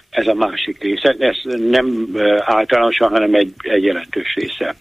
Ez a másik része, ez nem általánosan, hanem egy, egy jelentős része.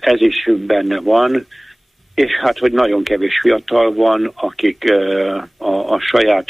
Ez is benne van, és hát, hogy nagyon kevés fiatal van, akik a, a saját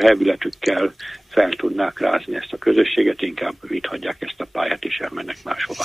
hevületükkel fel tudnák rázni ezt a közösséget, inkább itt hagyják ezt a pályát, és elmennek máshová.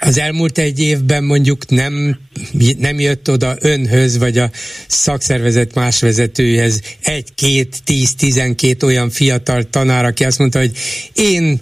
Az elmúlt egy évben mondjuk nem, nem jött oda önhöz, vagy a szakszervezet más vezetőjéhez egy, két, tíz, tizenkét olyan fiatal tanár, aki azt mondta, hogy én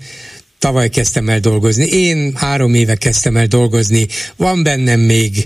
tavaly kezdtem el dolgozni. Én három éve kezdtem el dolgozni. Van bennem még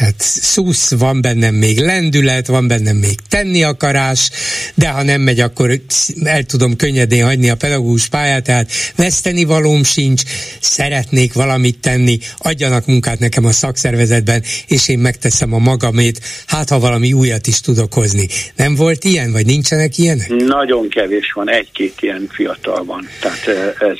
hát szusz, van bennem még lendület, van bennem még tenni akarás, de ha nem megy, akkor el tudom könnyedén hagyni a pedagógus pályát, tehát veszteni valóm sincs, szeretnék valamit tenni, adjanak munkát nekem a szakszervezetben, és én megteszem a magamét, hát ha valami újat is tudok hozni. Nem volt ilyen, vagy nincsenek ilyenek? Nagyon kevés van, egy-két ilyen fiatal van. Tehát ez...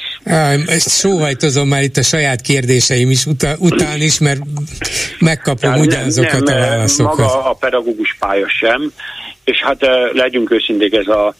Ezt sóhajtozom már itt a saját kérdéseim is után, után is, mert megkapom Tehát ugyanazokat nem, a válaszokat. Maga a pedagógus pálya sem, és hát legyünk őszinték, ez a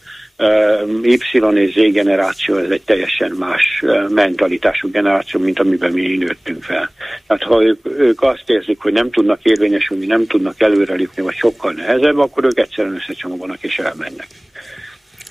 Y és Z generáció, ez egy teljesen más mentalitású generáció, mint amiben mi nőttünk fel. Tehát ha ők, ők azt érzik, hogy nem tudnak érvényesülni, nem tudnak előrelépni, vagy sokkal nehezebb, akkor ők egyszerűen összecsomagolnak és elmennek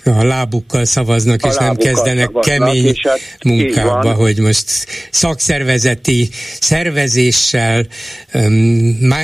a lábukkal szavaznak, a és nem kezdenek szavaznak, kemény hát munkába, hogy most szakszervezeti szervezéssel,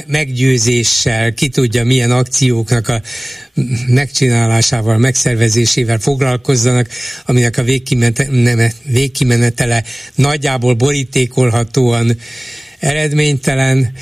meggyőzéssel, ki tudja milyen akcióknak a megcsinálásával, megszervezésével foglalkozzanak, aminek a végkimenetele nagyjából borítékolhatóan eredménytelen,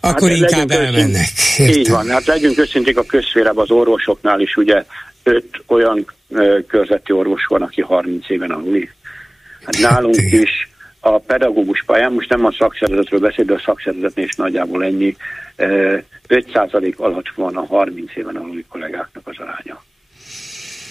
Akkor hát inkább elmennek. Így van, hát legyünk őszinték a közférában az orvosoknál is, ugye öt olyan körzeti orvos van, aki 30 éven aluli. Hát nálunk is a pedagógus pályán, most nem a szakszervezetről beszél, de a szakszervezetnél is nagyjából ennyi, 5% alatt van a 30 éven aluli kollégáknak az aránya.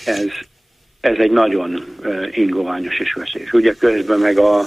Ez, ez egy nagyon ingoványos és veszélyes. Ugye közben meg a,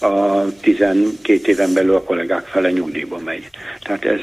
a 12 éven belül a kollégák fele nyugdíjba megy. Tehát ez,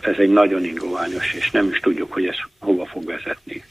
ez egy nagyon ingoványos, és nem is tudjuk, hogy ez hova fog vezetni.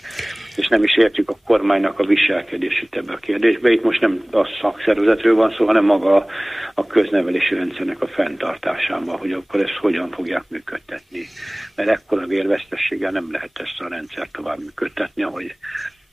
És nem is értjük a kormánynak a viselkedését ebbe a kérdésbe. Itt most nem a szakszervezetről van szó, hanem maga a köznevelési rendszernek a fenntartásában, hogy akkor ezt hogyan fogják működtetni. Mert ekkora vérvesztességgel nem lehet ezt a rendszert tovább működtetni, ahogy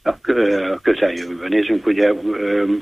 a közeljövőben nézünk. Ugye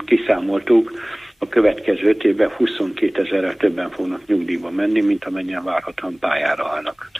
kiszámoltuk, a következő öt évben 22 ezerrel többen fognak nyugdíjba menni, mint amennyien várhatóan pályára állnak.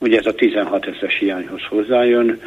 Ugye ez a 16 ezeres hiányhoz hozzájön,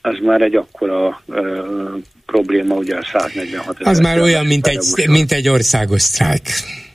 az már egy akkora ö, probléma, ugye a 146 ezer. Az már olyan, mint egy, mint egy országos sztrájk.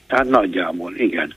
Hát nagyjából, igen.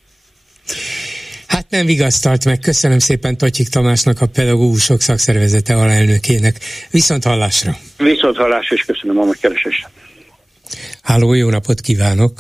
Hát nem vigasztalt meg. Köszönöm szépen Totyik Tamásnak, a pedagógusok szakszervezete alelnökének. Viszont hallásra. Viszont hallásra, és köszönöm a megkeresést. Háló, jó napot kívánok!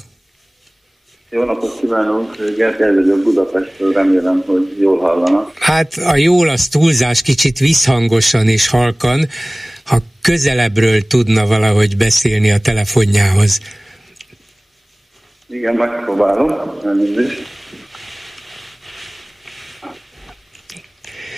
Jó napot kívánok! Gergely vagyok Budapestről, remélem, hogy jól hallanak. Hát a jól az túlzás, kicsit visszhangosan és halkan, ha közelebbről tudna valahogy beszélni a telefonjához. Igen, megpróbálom, elnézést.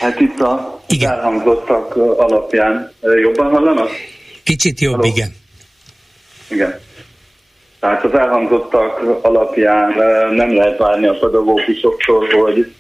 Hát itt a igen. elhangzottak alapján jobban hallanak? Kicsit jobb, Halló? igen. Igen. Tehát az elhangzottak alapján nem lehet várni a pedagógusoktól, hogy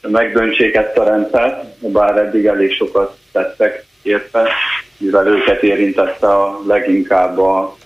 megdöntsék ezt a rendszert, bár eddig elég sokat tettek érte, mivel őket érintette a leginkább a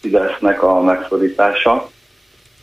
Fidesznek a megszorítása.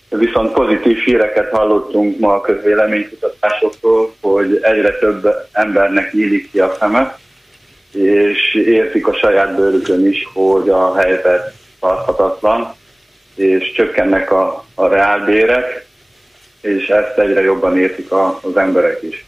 Viszont pozitív híreket hallottunk ma a közvéleménykutatásoktól, hogy egyre több embernek nyílik ki a szeme, és értik a saját bőrükön is, hogy a helyzet tarthatatlan, és csökkennek a, a reálbérek, és ezt egyre jobban értik a, az emberek is.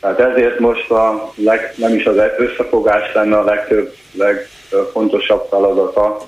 Tehát ezért most a leg, nem is az összefogás lenne a legtöbb, legfontosabb feladata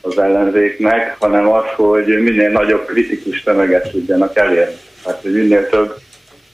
az ellenzéknek, hanem az, hogy minél nagyobb kritikus tömeget tudjanak elérni. Tehát, hogy minél több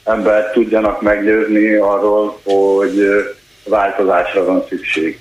embert tudjanak meggyőzni arról, hogy változásra van szükség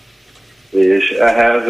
és ehhez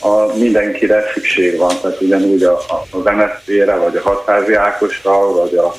a mindenkire szükség van, tehát ugyanúgy a, az MSZP-re, vagy a hatházi Ákosra, vagy a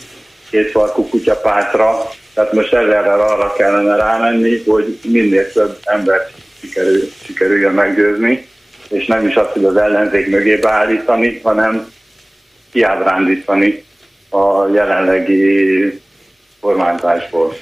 kétfarkú kutyapátra, tehát most ezzel arra kellene rámenni, hogy minél több embert sikerül, sikerüljön meggyőzni, és nem is azt, hogy az ellenzék mögé beállítani, hanem kiábrándítani a jelenlegi kormányzásból.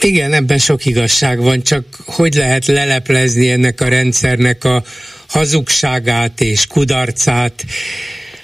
Igen, ebben sok igazság van, csak hogy lehet leleplezni ennek a rendszernek a hazugságát és kudarcát,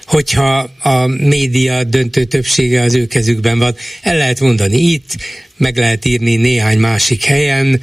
hogyha a média döntő többsége az ő kezükben van. El lehet mondani itt, meg lehet írni néhány másik helyen,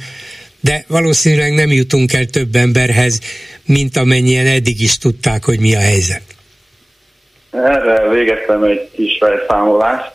de valószínűleg nem jutunk el több emberhez, mint amennyien eddig is tudták, hogy mi a helyzet. Erre végeztem egy kis felszámolást,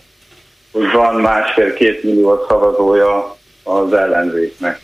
hogy van másfél-két millió szavazója az ellenzéknek.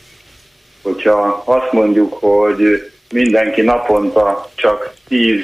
Hogyha azt mondjuk, hogy mindenki naponta csak tíz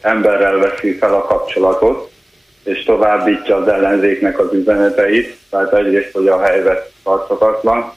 emberrel veszi fel a kapcsolatot, és továbbítja az ellenzéknek az üzeneteit, tehát egyrészt, hogy a helyzet tarthatatlan,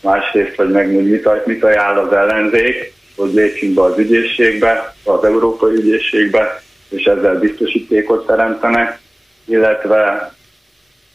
másrészt, hogy meg mit, mit ajánl az ellenzék, hogy lépjünk be az ügyészségbe, az európai ügyészségbe, és ezzel biztosítékot teremtenek, illetve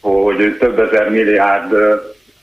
hogy több ezer milliárd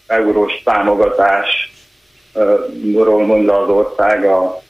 eurós támogatásról mondja az ország a,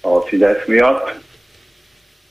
a Fidesz miatt.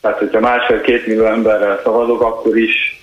Tehát, hogyha másfél-két millió emberrel szavazok, akkor is,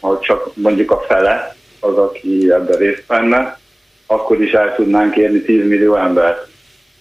ha csak mondjuk a fele az, aki ebben részt venne, akkor is el tudnánk érni 10 millió embert.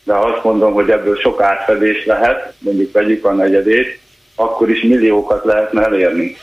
De ha azt mondom, hogy ebből sok átfedés lehet, mondjuk vegyük a negyedét, akkor is milliókat lehetne elérni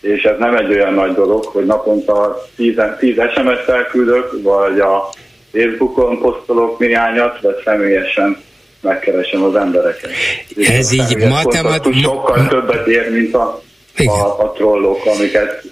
és ez nem egy olyan nagy dolog, hogy naponta 10, 10 SMS-t elküldök, vagy a Facebookon posztolok néhányat, vagy személyesen megkeresem az embereket. Ez így matematik... Sokkal többet ér, mint a, a, a trollok, amiket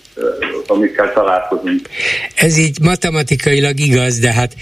amikkel találkozunk. Ez így matematikailag igaz, de hát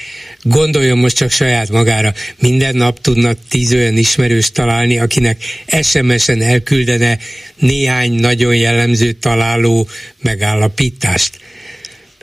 gondoljon most csak saját magára. Minden nap tudnak tíz olyan ismerős találni, akinek SMS-en elküldene néhány nagyon jellemző találó megállapítást.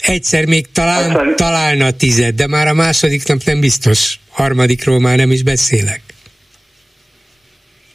Egyszer még talán, találna tized, de már a második nap nem biztos. Harmadikról már nem is beszélek.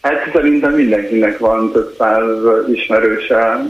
Hát szerintem mindenkinek van több száz ismerőse,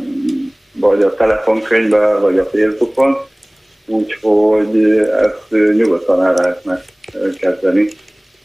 vagy a telefonkönyvben, vagy a Facebookon, úgyhogy ezt nyugodtan el lehetne kezdeni.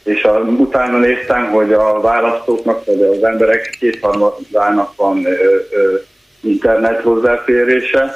És a, utána néztem, hogy a választóknak, vagy az emberek kétharmadának van ö, ö, internet hozzáférése,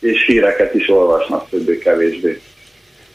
és híreket is olvasnak többé-kevésbé.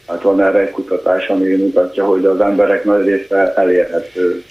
Hát van erre egy kutatás, ami mutatja, hogy az emberek nagy része elérhető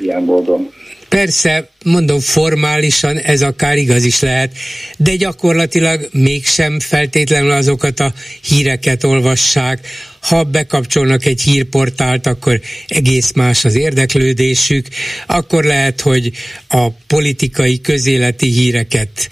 ilyen módon. Persze, mondom, formálisan ez akár igaz is lehet, de gyakorlatilag mégsem feltétlenül azokat a híreket olvassák, ha bekapcsolnak egy hírportált, akkor egész más az érdeklődésük, akkor lehet, hogy a politikai közéleti híreket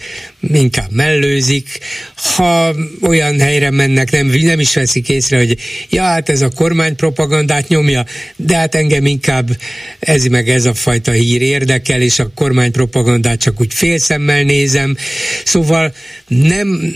inkább mellőzik, ha olyan helyre mennek, nem, nem is veszik észre, hogy ja, hát ez a kormány propagandát nyomja, de hát engem inkább ez meg ez a fajta hír érdekel, és a kormány propagandát csak úgy félszemmel nézem. Szóval nem,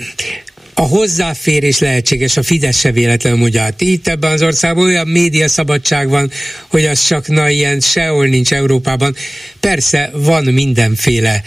a hozzáférés lehetséges, a Fidesz se véletlenül mondja, hát itt ebben az országban olyan média szabadság van, hogy az csak na ilyen sehol nincs Európában. Persze van mindenféle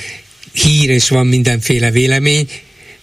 hír és van mindenféle vélemény,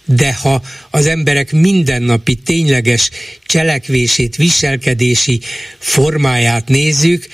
de ha az emberek mindennapi tényleges cselekvését, viselkedési formáját nézzük,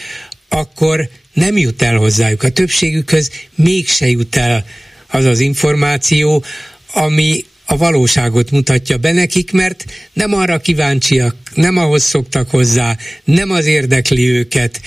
akkor nem jut el hozzájuk. A többségükhöz mégse jut el az az információ, ami a valóságot mutatja be nekik, mert nem arra kíváncsiak, nem ahhoz szoktak hozzá, nem az érdekli őket,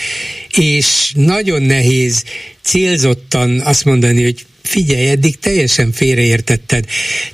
és nagyon nehéz célzottan azt mondani, hogy figyelj, eddig teljesen félreértetted.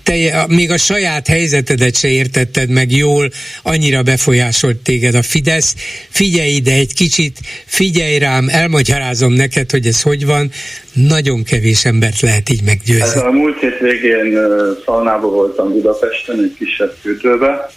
Te, még a saját helyzetedet se értetted meg jól, annyira befolyásolt téged a Fidesz. Figyelj ide egy kicsit, figyelj rám, elmagyarázom neked, hogy ez hogy van. Nagyon kevés embert lehet így meggyőzni. Ez a múlt hét végén Szalnában voltam Budapesten, egy kisebb fürdőbe,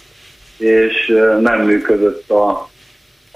és nem működött a,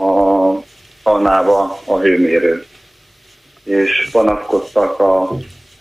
a Szalnába a hőmérő. És panaszkodtak a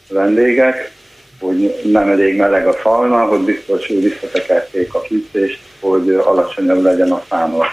vendégek, hogy nem elég meleg a falna, hogy biztos, hogy visszatekerték a fűtést, hogy alacsonyabb legyen a számla.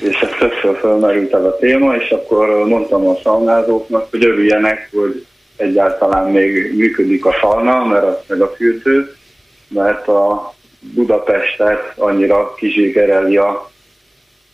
És ez többször fölmerült el a téma, és akkor mondtam a saunázóknak, hogy örüljenek, hogy egyáltalán még működik a sauna, mert az meg a fűtő, mert a Budapestet annyira kizsigereli a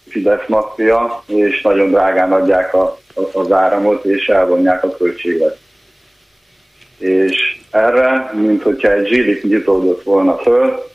Fidesz mafia, és nagyon drágán adják a, a, az áramot, és elvonják a költséget és erre, mint hogyha egy zsilik nyitódott volna föl,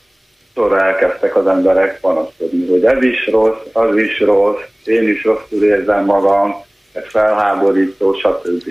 sorra elkezdtek az emberek panaszkodni, hogy ez is rossz, az is rossz, én is rosszul érzem magam, ez felháborító, stb.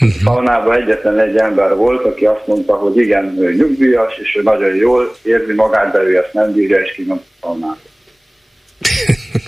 Uh-huh. egyetlen egy ember volt, aki azt mondta, hogy igen, ő nyugdíjas, és ő nagyon jól érzi magát, de ő ezt nem bírja, és kinyom szaunába.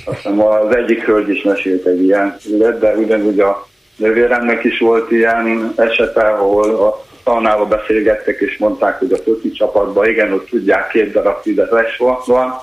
Aztán az egyik hölgy is mesélt egy ilyen de ugyanúgy a nővéremnek is volt ilyen esete, ahol a Szalnába beszélgettek, és mondták, hogy a foci csapatban igen, ott tudják, két darab Fideszes van,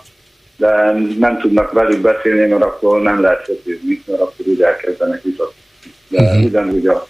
de nem tudnak velük beszélni, mert akkor nem lehet focizni, mert akkor úgy elkezdenek vitatni. De uh-huh. ugyanúgy a,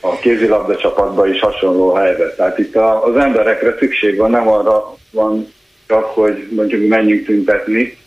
a kézilabda csapatban is hasonló helyzet. Tehát itt a, az emberekre szükség van, nem arra van csak, hogy mondjuk menjünk tüntetni,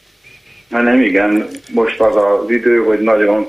hanem igen, most az az idő, hogy nagyon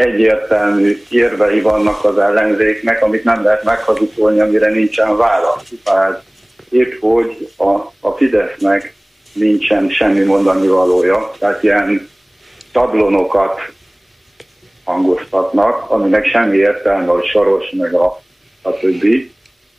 egyértelmű érvei vannak az ellenzéknek, amit nem lehet meghazudtolni, amire nincsen válasz. Tehát épp hogy a, a Fidesznek nincsen semmi mondani valója, tehát ilyen tablonokat hangoztatnak, aminek semmi értelme, hogy Soros meg a, a többi.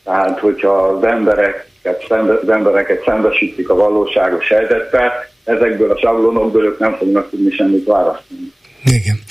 Tehát, hogyha az embereket, szembe, az embereket szembesítik a valóságos helyzettel, ezekből a sablonokból ők nem fognak tudni semmit választani. Igen.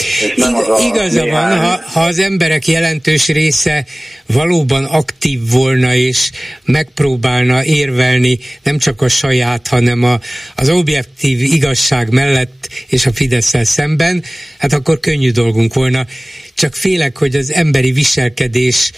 Igaza van, ha, ha az emberek jelentős része valóban aktív volna és megpróbálna érvelni nem csak a saját, hanem a, az objektív igazság mellett és a fidesz szemben, hát akkor könnyű dolgunk volna. Csak félek, hogy az emberi viselkedés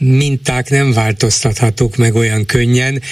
minták nem változtathatók meg olyan könnyen.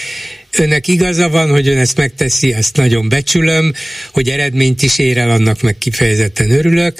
Önnek igaza van, hogy ön ezt megteszi, ezt nagyon becsülöm, hogy eredményt is ér el, annak meg kifejezetten örülök.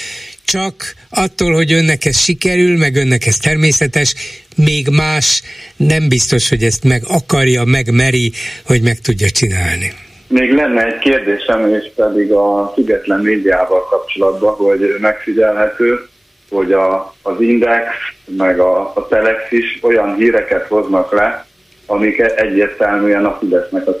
Csak attól, hogy önnek ez sikerül, meg önnek ez természetes, még más nem biztos, hogy ezt meg akarja, meg meri, hogy meg tudja csinálni. Még lenne egy kérdésem, és pedig a független médiával kapcsolatban, hogy megfigyelhető, hogy a, az Index meg a, a Telex is olyan híreket hoznak le, amik egyértelműen a Fidesznek a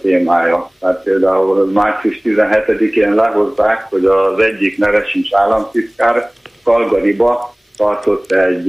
témája. Tehát például március 17-én lehozzák, hogy az egyik nevesincs államtitkár Kalgariba tartott egy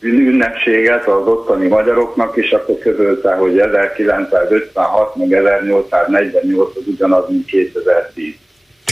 ünnepséget az ottani magyaroknak, és akkor közölte, hogy 1956 meg 1848 az ugyanaz, mint 2010.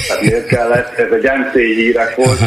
Tehát miért kellett, ez egy MC hírek volt.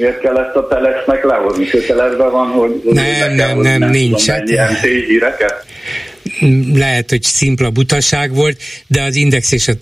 Miért kell ezt a Telexnek lehozni? Kötelezve van, hogy nem, nem, nem, nem, nincs. Mennyi MC híreket? lehet, hogy szimpla butaság volt, de az Index és a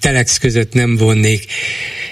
Telex között nem vonnék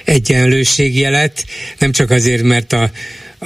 egyenlőségjelet, nem csak azért, mert a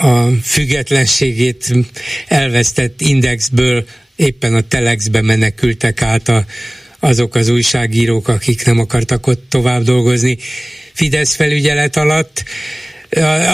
a függetlenségét elvesztett indexből éppen a telexbe menekültek át a, azok az újságírók, akik nem akartak ott tovább dolgozni Fidesz felügyelet alatt,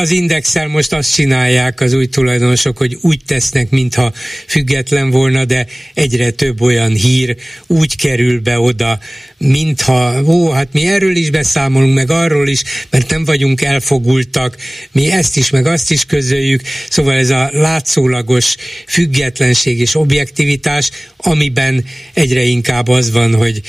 az indexel most azt csinálják az új tulajdonosok, hogy úgy tesznek, mintha független volna, de egyre több olyan hír úgy kerül be oda, mintha, ó, hát mi erről is beszámolunk, meg arról is, mert nem vagyunk elfogultak, mi ezt is, meg azt is közöljük, szóval ez a látszólagos függetlenség és objektivitás, amiben egyre inkább az van, hogy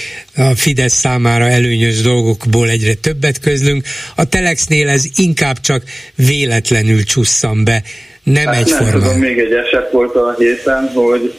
a Fidesz számára előnyös dolgokból egyre többet közlünk. A Telexnél ez inkább csak véletlenül csusszam be, nem hát egyformán. Nem tudom, még egy eset volt a héten, hogy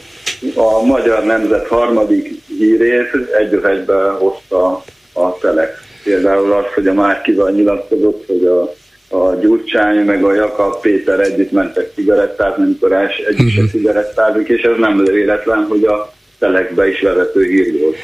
a Magyar Nemzet harmadik hírét egy egybe hozta a Telex. Például az, hogy a Márkival nyilatkozott, hogy a, a Gyurcsány meg a Jakab Péter együtt mentek cigarettázni, amikor els, együtt uh-huh. Mhm. cigarettázik, és ez nem véletlen, hogy a Telexbe is vezető hír volt.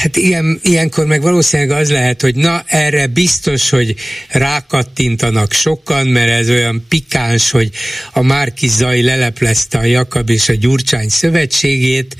Hát igen, ilyenkor meg valószínűleg az lehet, hogy na erre biztos, hogy rákattintanak sokan, mert ez olyan pikáns, hogy a Márki Zaj leleplezte a Jakab és a Gyurcsány szövetségét,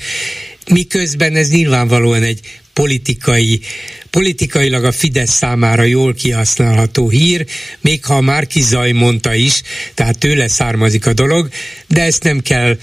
miközben ez nyilvánvalóan egy politikai, politikailag a Fidesz számára jól kihasználható hír, még ha a Márki Zaj mondta is, tehát tőle származik a dolog, de ezt nem kell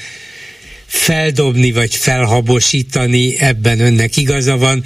feldobni vagy felhabosítani, ebben önnek igaza van,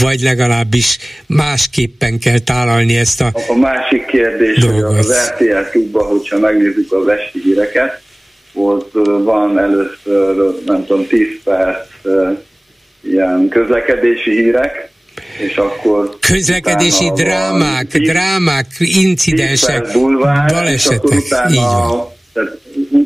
vagy legalábbis másképpen kell tálalni ezt a A másik kérdés, dolgot. hogy az RTL klubban, hogyha megnézzük az esti híreket, ott van először, nem tudom, 10 perc ilyen közlekedési hírek, és akkor közlekedési drámák, tíz, drámák, incidensek, balesetek, így van. Tehát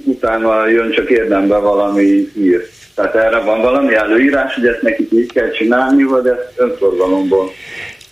utána jön csak érdembe valami hír. Tehát erre van valami előírás, hogy ezt nekik így kell csinálni, vagy ezt önforgalomból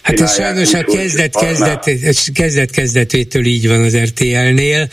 Hát ez sajnos a kezdet, kezdet, kezdet kezdetétől így van az RTL-nél,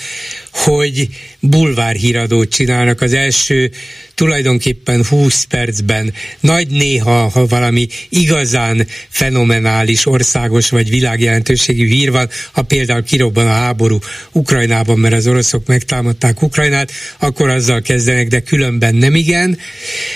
hogy bulvár híradót csinálnak. Az első tulajdonképpen 20 percben, nagy néha, ha valami igazán fenomenális, országos vagy világjelentőségű hír van, ha például kirobban a háború Ukrajnában, mert az oroszok megtámadták Ukrajnát, akkor azzal kezdenek, de különben nem igen.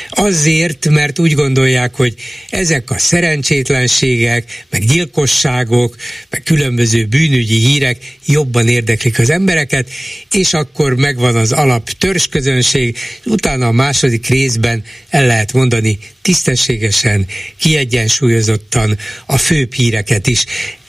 Azért, mert úgy gondolják, hogy ezek a szerencsétlenségek, meg gyilkosságok, meg különböző bűnügyi hírek jobban érdeklik az embereket, és akkor megvan az alap törzsközönség, utána a második részben el lehet mondani tisztességesen, kiegyensúlyozottan a főbb híreket is.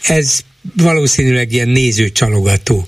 Ez valószínűleg ilyen nézőcsalogató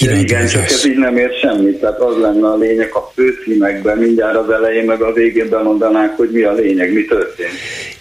igen, csak ez így nem ér semmit. Tehát az lenne a lényeg a főcímekben, mindjárt az elején, meg a végén bemondanák, hogy mi a lényeg, mi történt.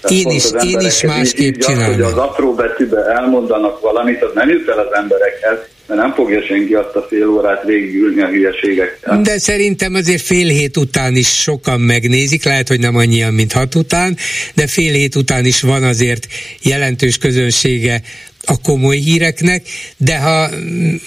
Tehát én is, én is másképp csinálom. Hogy az apró betűbe elmondanak valamit, az nem jut el az emberekhez, mert nem fogja senki azt a fél órát végigülni a hülyeségekkel. De szerintem azért fél hét után is sokan megnézik, lehet, hogy nem annyian, mint hat után, de fél hét után is van azért jelentős közönsége a komoly híreknek, de ha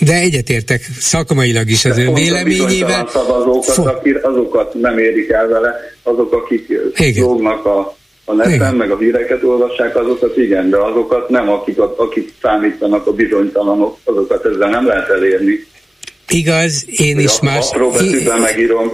de egyetértek szakmailag is az de ön véleményével. Szavazokat, azokat nem érik el vele, azok, akik lógnak a a neten, meg a híreket olvassák, azokat igen, de azokat nem, akik, akik számítanak a bizonytalanok, azokat ezzel nem lehet elérni. Igaz, én is más... Apró betűben megírom.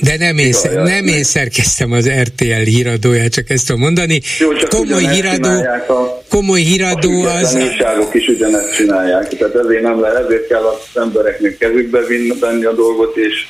De nem én, nem én szerkeztem az RTL híradóját, csak ezt tudom mondani. Jó, csak komoly híradó, a, komoly híradó a az... újságok is ugyanezt csinálják, tehát ezért nem lehet, ezért kell az embereknek kezükbe venni a dolgot, és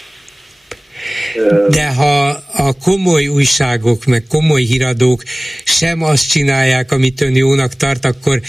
de ha a komoly újságok, meg komoly híradók sem azt csinálják, amit ön jónak tart, akkor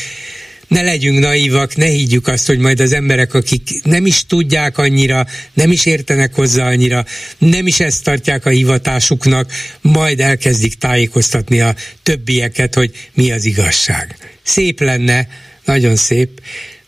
ne legyünk naívak, ne higgyük azt, hogy majd az emberek, akik nem is tudják annyira, nem is értenek hozzá annyira, nem is ezt tartják a hivatásuknak, majd elkezdik tájékoztatni a többieket, hogy mi az igazság. Szép lenne, nagyon szép,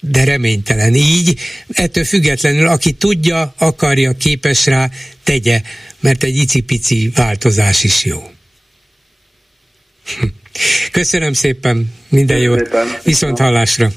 de reménytelen. Így ettől függetlenül, aki tudja, akarja, képes rá, tegye, mert egy icipici változás is jó. Köszönöm szépen, minden jót, viszont hallásra.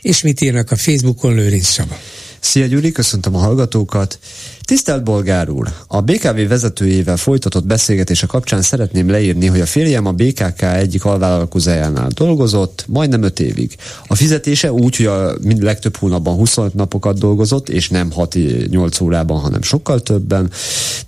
És mit írnak a Facebookon Lőrinc Saba? Szia Gyuri, köszöntöm a hallgatókat. Tisztelt Bolgár úr! A BKV vezetőjével folytatott beszélgetése kapcsán szeretném leírni, hogy a férjem a BKK egyik alvállalkozójánál dolgozott, majdnem 5 évig. A fizetése úgy, hogy a legtöbb hónapban 25 napokat dolgozott, és nem 6-8 órában, hanem sokkal többen.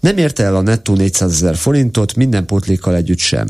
Nem érte el a nettó 400 ezer forintot, minden pótlékkal együtt sem.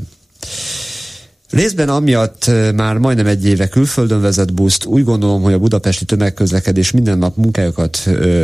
Részben amiatt már majdnem egy éve külföldön vezet buszt, úgy gondolom, hogy a budapesti tömegközlekedés minden nap munkájukat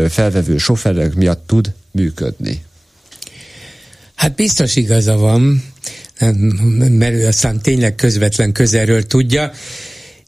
felvevő sofőrök miatt tud működni. Hát biztos igaza van, mert ő aztán tényleg közvetlen közelről tudja.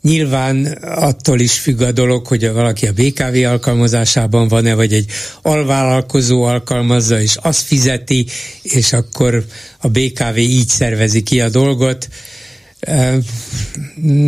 Nyilván attól is függ a dolog, hogy valaki a BKV alkalmazásában van-e, vagy egy alvállalkozó alkalmazza, és azt fizeti, és akkor a BKV így szervezi ki a dolgot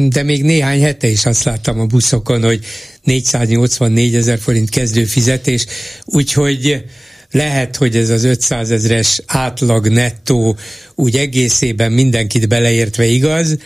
de még néhány hete is azt láttam a buszokon, hogy 484 ezer forint kezdő fizetés, úgyhogy lehet, hogy ez az 500 ezres átlag nettó úgy egészében mindenkit beleértve igaz,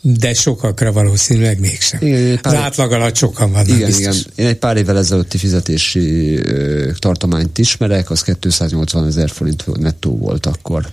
de sokakra valószínűleg mégsem. Igen, pár... Az átlag alatt sokan vannak igen, biztos. Igen. Én egy pár évvel ezelőtti fizetési ö, tartományt ismerek, az 280 ezer forint nettó volt akkor.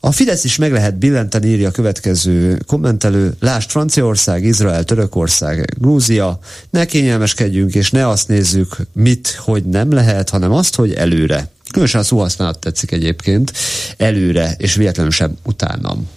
A Fidesz is meg lehet billenteni, írja a következő kommentelő. Lásd Franciaország, Izrael, Törökország, Grúzia. Ne kényelmeskedjünk, és ne azt nézzük, mit, hogy nem lehet, hanem azt, hogy előre. Különösen a szóhasználat tetszik egyébként. Előre, és véletlenül sem utánam.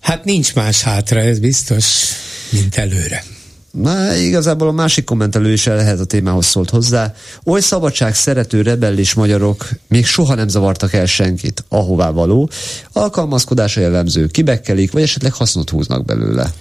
Hát nincs más hátra, ez biztos, mint előre. Na, igazából a másik kommentelő is lehet a témához szólt hozzá. Oly szabadság szerető rebellis magyarok még soha nem zavartak el senkit, ahová való. Alkalmazkodása jellemző, kibekkelik, vagy esetleg hasznot húznak belőle.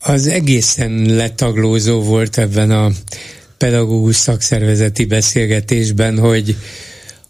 Az egészen letaglózó volt ebben a pedagógus szakszervezeti beszélgetésben, hogy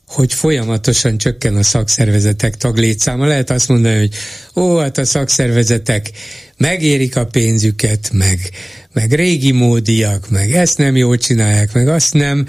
hogy folyamatosan csökken a szakszervezetek taglétszáma. Lehet azt mondani, hogy ó, hát a szakszervezetek megérik a pénzüket, meg, meg régi módiak, meg ezt nem jól csinálják, meg azt nem,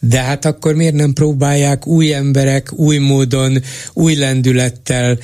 de hát akkor miért nem próbálják új emberek, új módon, új lendülettel,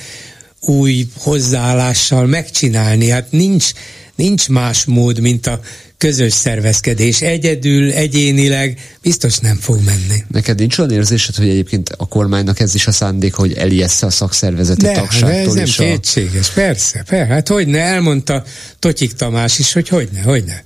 új hozzáállással megcsinálni? Hát nincs, nincs más mód, mint a közös szervezkedés. Egyedül, egyénileg biztos nem fog menni. Neked nincs olyan érzésed, hogy egyébként a kormánynak ez is a szándék, hogy elijessze a szakszervezeti de, tagságtól de ez nem kétséges, a... persze, persze. Hát hogy ne, elmondta Totyik Tamás is, hogy hogy ne, hogy ne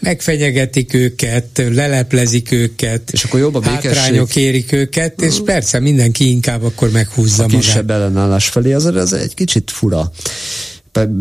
megfenyegetik őket, leleplezik őket, és akkor jobb a hátrányok érik őket, és persze mindenki inkább akkor meghúzza a magát. kisebb ellenállás felé, az, az egy kicsit fura.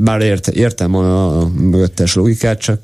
Már érte, értem a, a mögöttes logikát, csak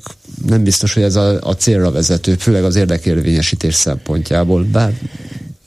nem biztos, hogy ez a, a célra vezető, főleg az érdekérvényesítés szempontjából. Bár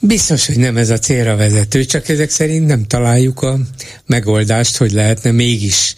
Biztos, hogy nem ez a célra vezető, csak ezek szerint nem találjuk a megoldást, hogy lehetne mégis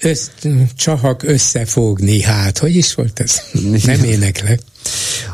össz, csahak összefogni. Hát, hogy is volt ez? Nem éneklek.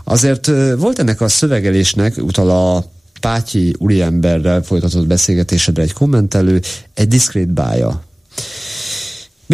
Azért volt ennek a szövegelésnek, utal a Pátyi úriemberrel folytatott beszélgetésedre egy kommentelő, egy diszkrét bája.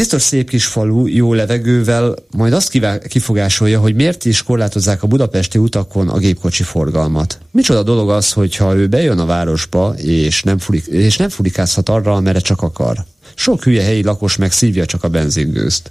Biztos szép kis falu, jó levegővel, majd azt kifogásolja, hogy miért is korlátozzák a budapesti utakon a gépkocsi forgalmat. Micsoda dolog az, hogyha ő bejön a városba, és nem, fulik, és nem fulikázhat arra, amerre csak akar. Sok hülye helyi lakos meg szívja csak a benzingőzt.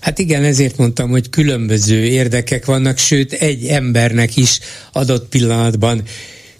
Hát igen, ezért mondtam, hogy különböző érdekek vannak, sőt egy embernek is adott pillanatban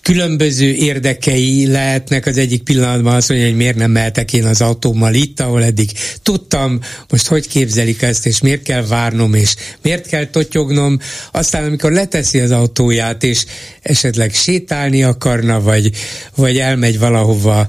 különböző érdekei lehetnek. Az egyik pillanatban azt mondja, hogy miért nem mehetek én az autómmal itt, ahol eddig tudtam, most hogy képzelik ezt, és miért kell várnom, és miért kell totyognom. Aztán, amikor leteszi az autóját, és esetleg sétálni akarna, vagy, vagy elmegy valahova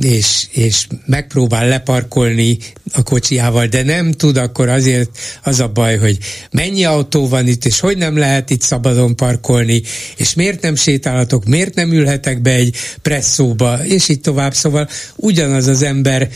és, és megpróbál leparkolni a kocsiával, de nem tud, akkor azért az a baj, hogy mennyi autó van itt, és hogy nem lehet itt szabadon parkolni, és miért nem sétálhatok, miért nem ülhetek be egy presszóba, és így tovább. Szóval ugyanaz az ember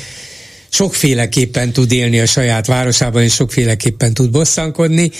sokféleképpen tud élni a saját városában, és sokféleképpen tud bosszankodni,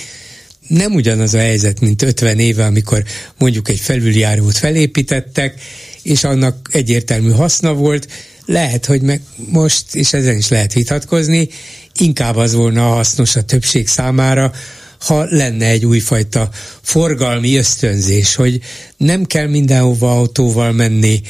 nem ugyanaz a helyzet, mint 50 éve, amikor mondjuk egy felüljárót felépítettek, és annak egyértelmű haszna volt, lehet, hogy meg most, és ezen is lehet vitatkozni, inkább az volna hasznos a többség számára, ha lenne egy újfajta forgalmi ösztönzés, hogy nem kell mindenhova autóval menni,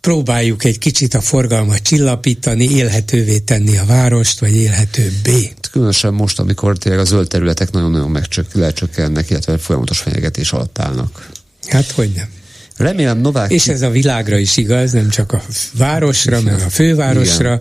próbáljuk egy kicsit a forgalmat csillapítani, élhetővé tenni a várost, vagy élhetőbbé. Különösen most, amikor tényleg a zöld területek nagyon-nagyon megcsök, lecsökkennek, illetve folyamatos fenyegetés alatt állnak. Hát hogy nem. Remélem Novák... És ez a világra is igaz, nem csak a városra, meg a fővárosra, Igen.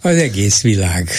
az egész világ.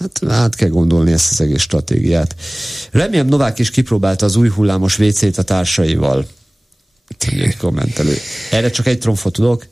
Hát át kell gondolni ezt az egész stratégiát. Remélem Novák is kipróbálta az új hullámos WC-t a társaival. Egy kommentelő. Erre csak egy tromfot tudok.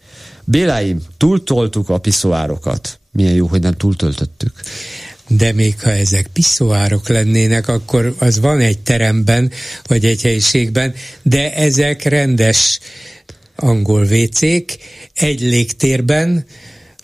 Béláim, túltoltuk a piszoárokat. Milyen jó, hogy nem túltöltöttük de még ha ezek piszóárok lennének, akkor az van egy teremben, vagy egy helyiségben, de ezek rendes angol vécék, egy légtérben,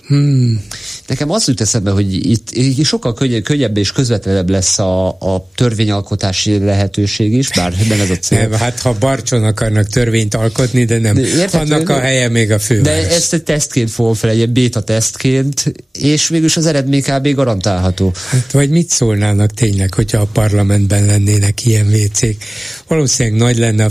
Hmm. Nekem az jut eszembe, hogy itt, itt sokkal könnyebb, könnyebb és közvetlenebb lesz a, a törvényalkotási lehetőség is, bár nem ez a cél. Nem, hát ha Barcson akarnak törvényt alkotni, de nem. De érted, Annak a helye még a fő. De ezt egy tesztként fogom fel, egy béta tesztként, és végülis az eredmény kb. garantálható. Hát vagy mit szólnának tényleg, hogyha a parlamentben lennének ilyen vécék? Valószínűleg nagy lenne a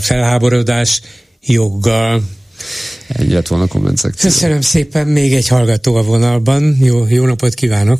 felháborodás joggal. Ennyi lett volna a komment szekció. Köszönöm szépen, még egy hallgató a vonalban. Jó, jó napot kívánok!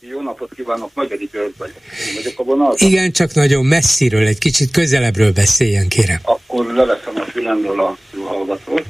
Jó napot kívánok, Magyari György vagyok. vagyok a vonalban. Igen, csak nagyon messziről, egy kicsit közelebbről beszéljen, kérem. Akkor leveszem a fülemről a jó hallgatót.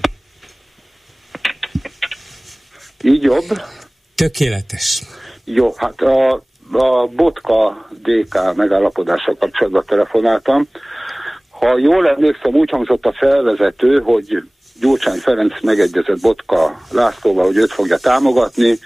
Így jobb? Tökéletes. Jó, hát a, a Botka DK megállapodással kapcsolatban telefonáltam. Ha jól emlékszem, úgy hangzott a felvezető, hogy Gyurcsány Ferenc megegyezett Botka Lászlóval, hogy őt fogja támogatni,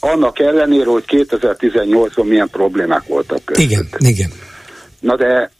annak ellenére, hogy 2018-ban milyen problémák voltak között. Igen, igen. Na de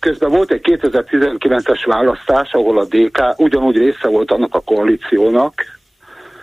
közben volt egy 2019-es választás, ahol a DK ugyanúgy része volt annak a koalíciónak,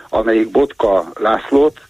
amelyik Botka Lászlót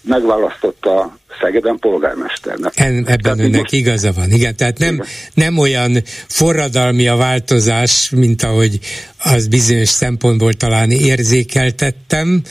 megválasztotta Szegeden polgármesternek. En, ebben tehát önnek most... igaza van, igen. Tehát nem, igen. nem olyan forradalmi a változás, mint ahogy az bizonyos szempontból talán érzékeltettem,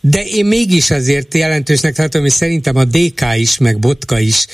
de én mégis azért jelentősnek tartom, hogy szerintem a DK is, meg Botka is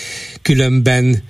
különben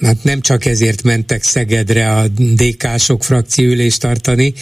hát nem csak ezért mentek Szegedre a DK-sok frakcióülést tartani,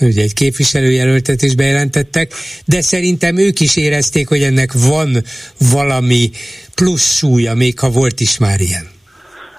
ugye egy képviselőjelöltet is bejelentettek, de szerintem ők is érezték, hogy ennek van valami plusz súlya, még ha volt is már ilyen.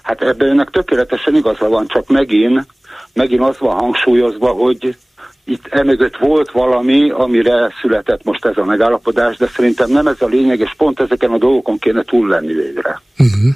Hát ebben önnek tökéletesen igaza van, csak megint, megint az van hangsúlyozva, hogy itt emögött volt valami, amire született most ez a megállapodás, de szerintem nem ez a lényeg, és pont ezeken a dolgokon kéne túl lenni végre. Uh-huh.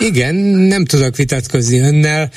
Igen, nem tudok vitatkozni önnel.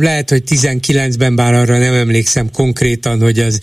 Lehet, hogy 19-ben, bár arra nem emlékszem konkrétan, hogy az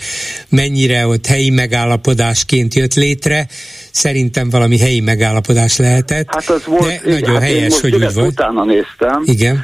mennyire ott helyi megállapodásként jött létre. Szerintem valami helyi megállapodás lehetett. Hát az volt, de nagyon hát helyes, hogy úgy volt. utána néztem. Igen.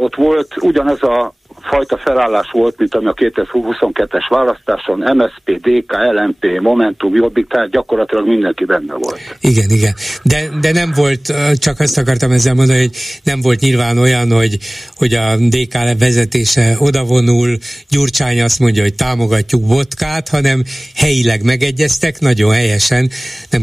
Ott volt ugyanez a fajta felállás volt, mint ami a 2022-es választáson, MSP, DK, LMP, Momentum, Jobbik, tehát gyakorlatilag mindenki benne volt. Igen, igen. De, de nem volt, csak azt akartam ezzel mondani, hogy nem volt nyilván olyan, hogy, hogy a DK vezetése odavonul, Gyurcsány azt mondja, hogy támogatjuk Botkát, hanem helyileg megegyeztek, nagyon helyesen, nem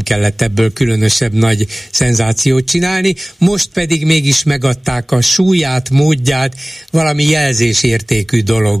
kellett ebből különösebb nagy szenzációt csinálni, most pedig mégis megadták a súlyát, módját, valami jelzésért értékű dolog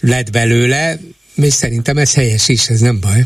lett belőle, és szerintem ez helyes is, ez nem baj.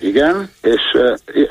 Igen, és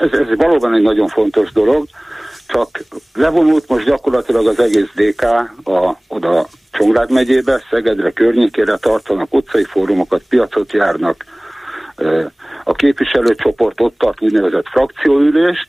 ez, ez valóban egy nagyon fontos dolog, csak levonult most gyakorlatilag az egész DK a, oda Csongrád megyébe, Szegedre környékére tartanak utcai fórumokat, piacot járnak. A képviselőcsoport ott tart úgynevezett frakcióülést,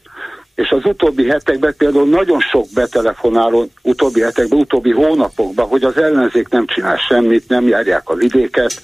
és az utóbbi hetekben például nagyon sok betelefonáló, utóbbi hetekben, utóbbi hónapokban, hogy az ellenzék nem csinál semmit, nem járják a vidéket,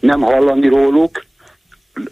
nem hallani róluk,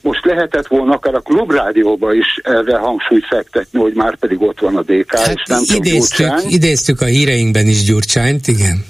most lehetett volna akár a klubrádióba is erre hangsúlyt fektetni, hogy már pedig ott van a DK, hát és nem idéztük, csak idéztük a híreinkben is Gyurcsányt, igen.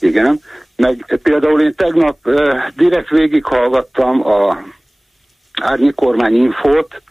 Igen, meg például én tegnap direkt végighallgattam a Árnyi Kormány infót,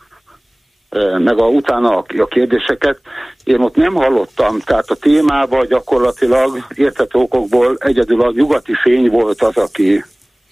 meg a, utána a, a kérdéseket. Én ott nem hallottam, tehát a témában gyakorlatilag értető okokból egyedül a nyugati fény volt az, aki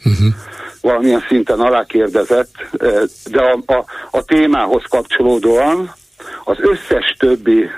uh-huh valamilyen szinten alákérdezett, de a, a, a témához kapcsolódóan az összes többi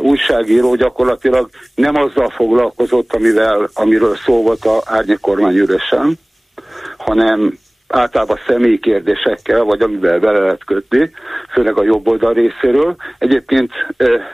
újságíró gyakorlatilag nem azzal foglalkozott, amivel, amiről szó volt a árnyékormányürösen, hanem általában személyi kérdésekkel, vagy amivel bele lehet kötni, főleg a jobb oldal részéről. Egyébként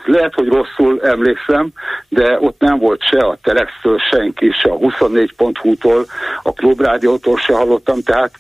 lehet, hogy rosszul emlékszem, de ott nem volt se a Telextől senki, se a 24.hu-tól, a Klubrádiótól se hallottam, tehát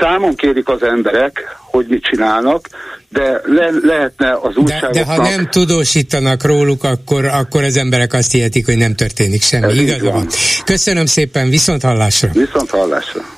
számon kérik az emberek, hogy mit csinálnak, de le, lehetne az újságoknak... De, de ha nem tudósítanak róluk, akkor, akkor az emberek azt hihetik, hogy nem történik semmi. Igaz van. Köszönöm szépen, viszont hallásra! Viszont hallásra!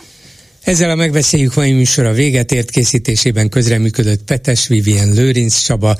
Ezzel a megbeszéljük mai műsor a véget. Ért készítésében közreműködött Petes Vivien Lőrinc Csaba,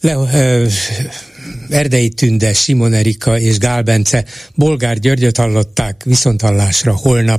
Le, ö, Erdei Tünde, Simon Erika és Gál Bence, Bolgár Györgyöt hallották, viszont hallásra holnap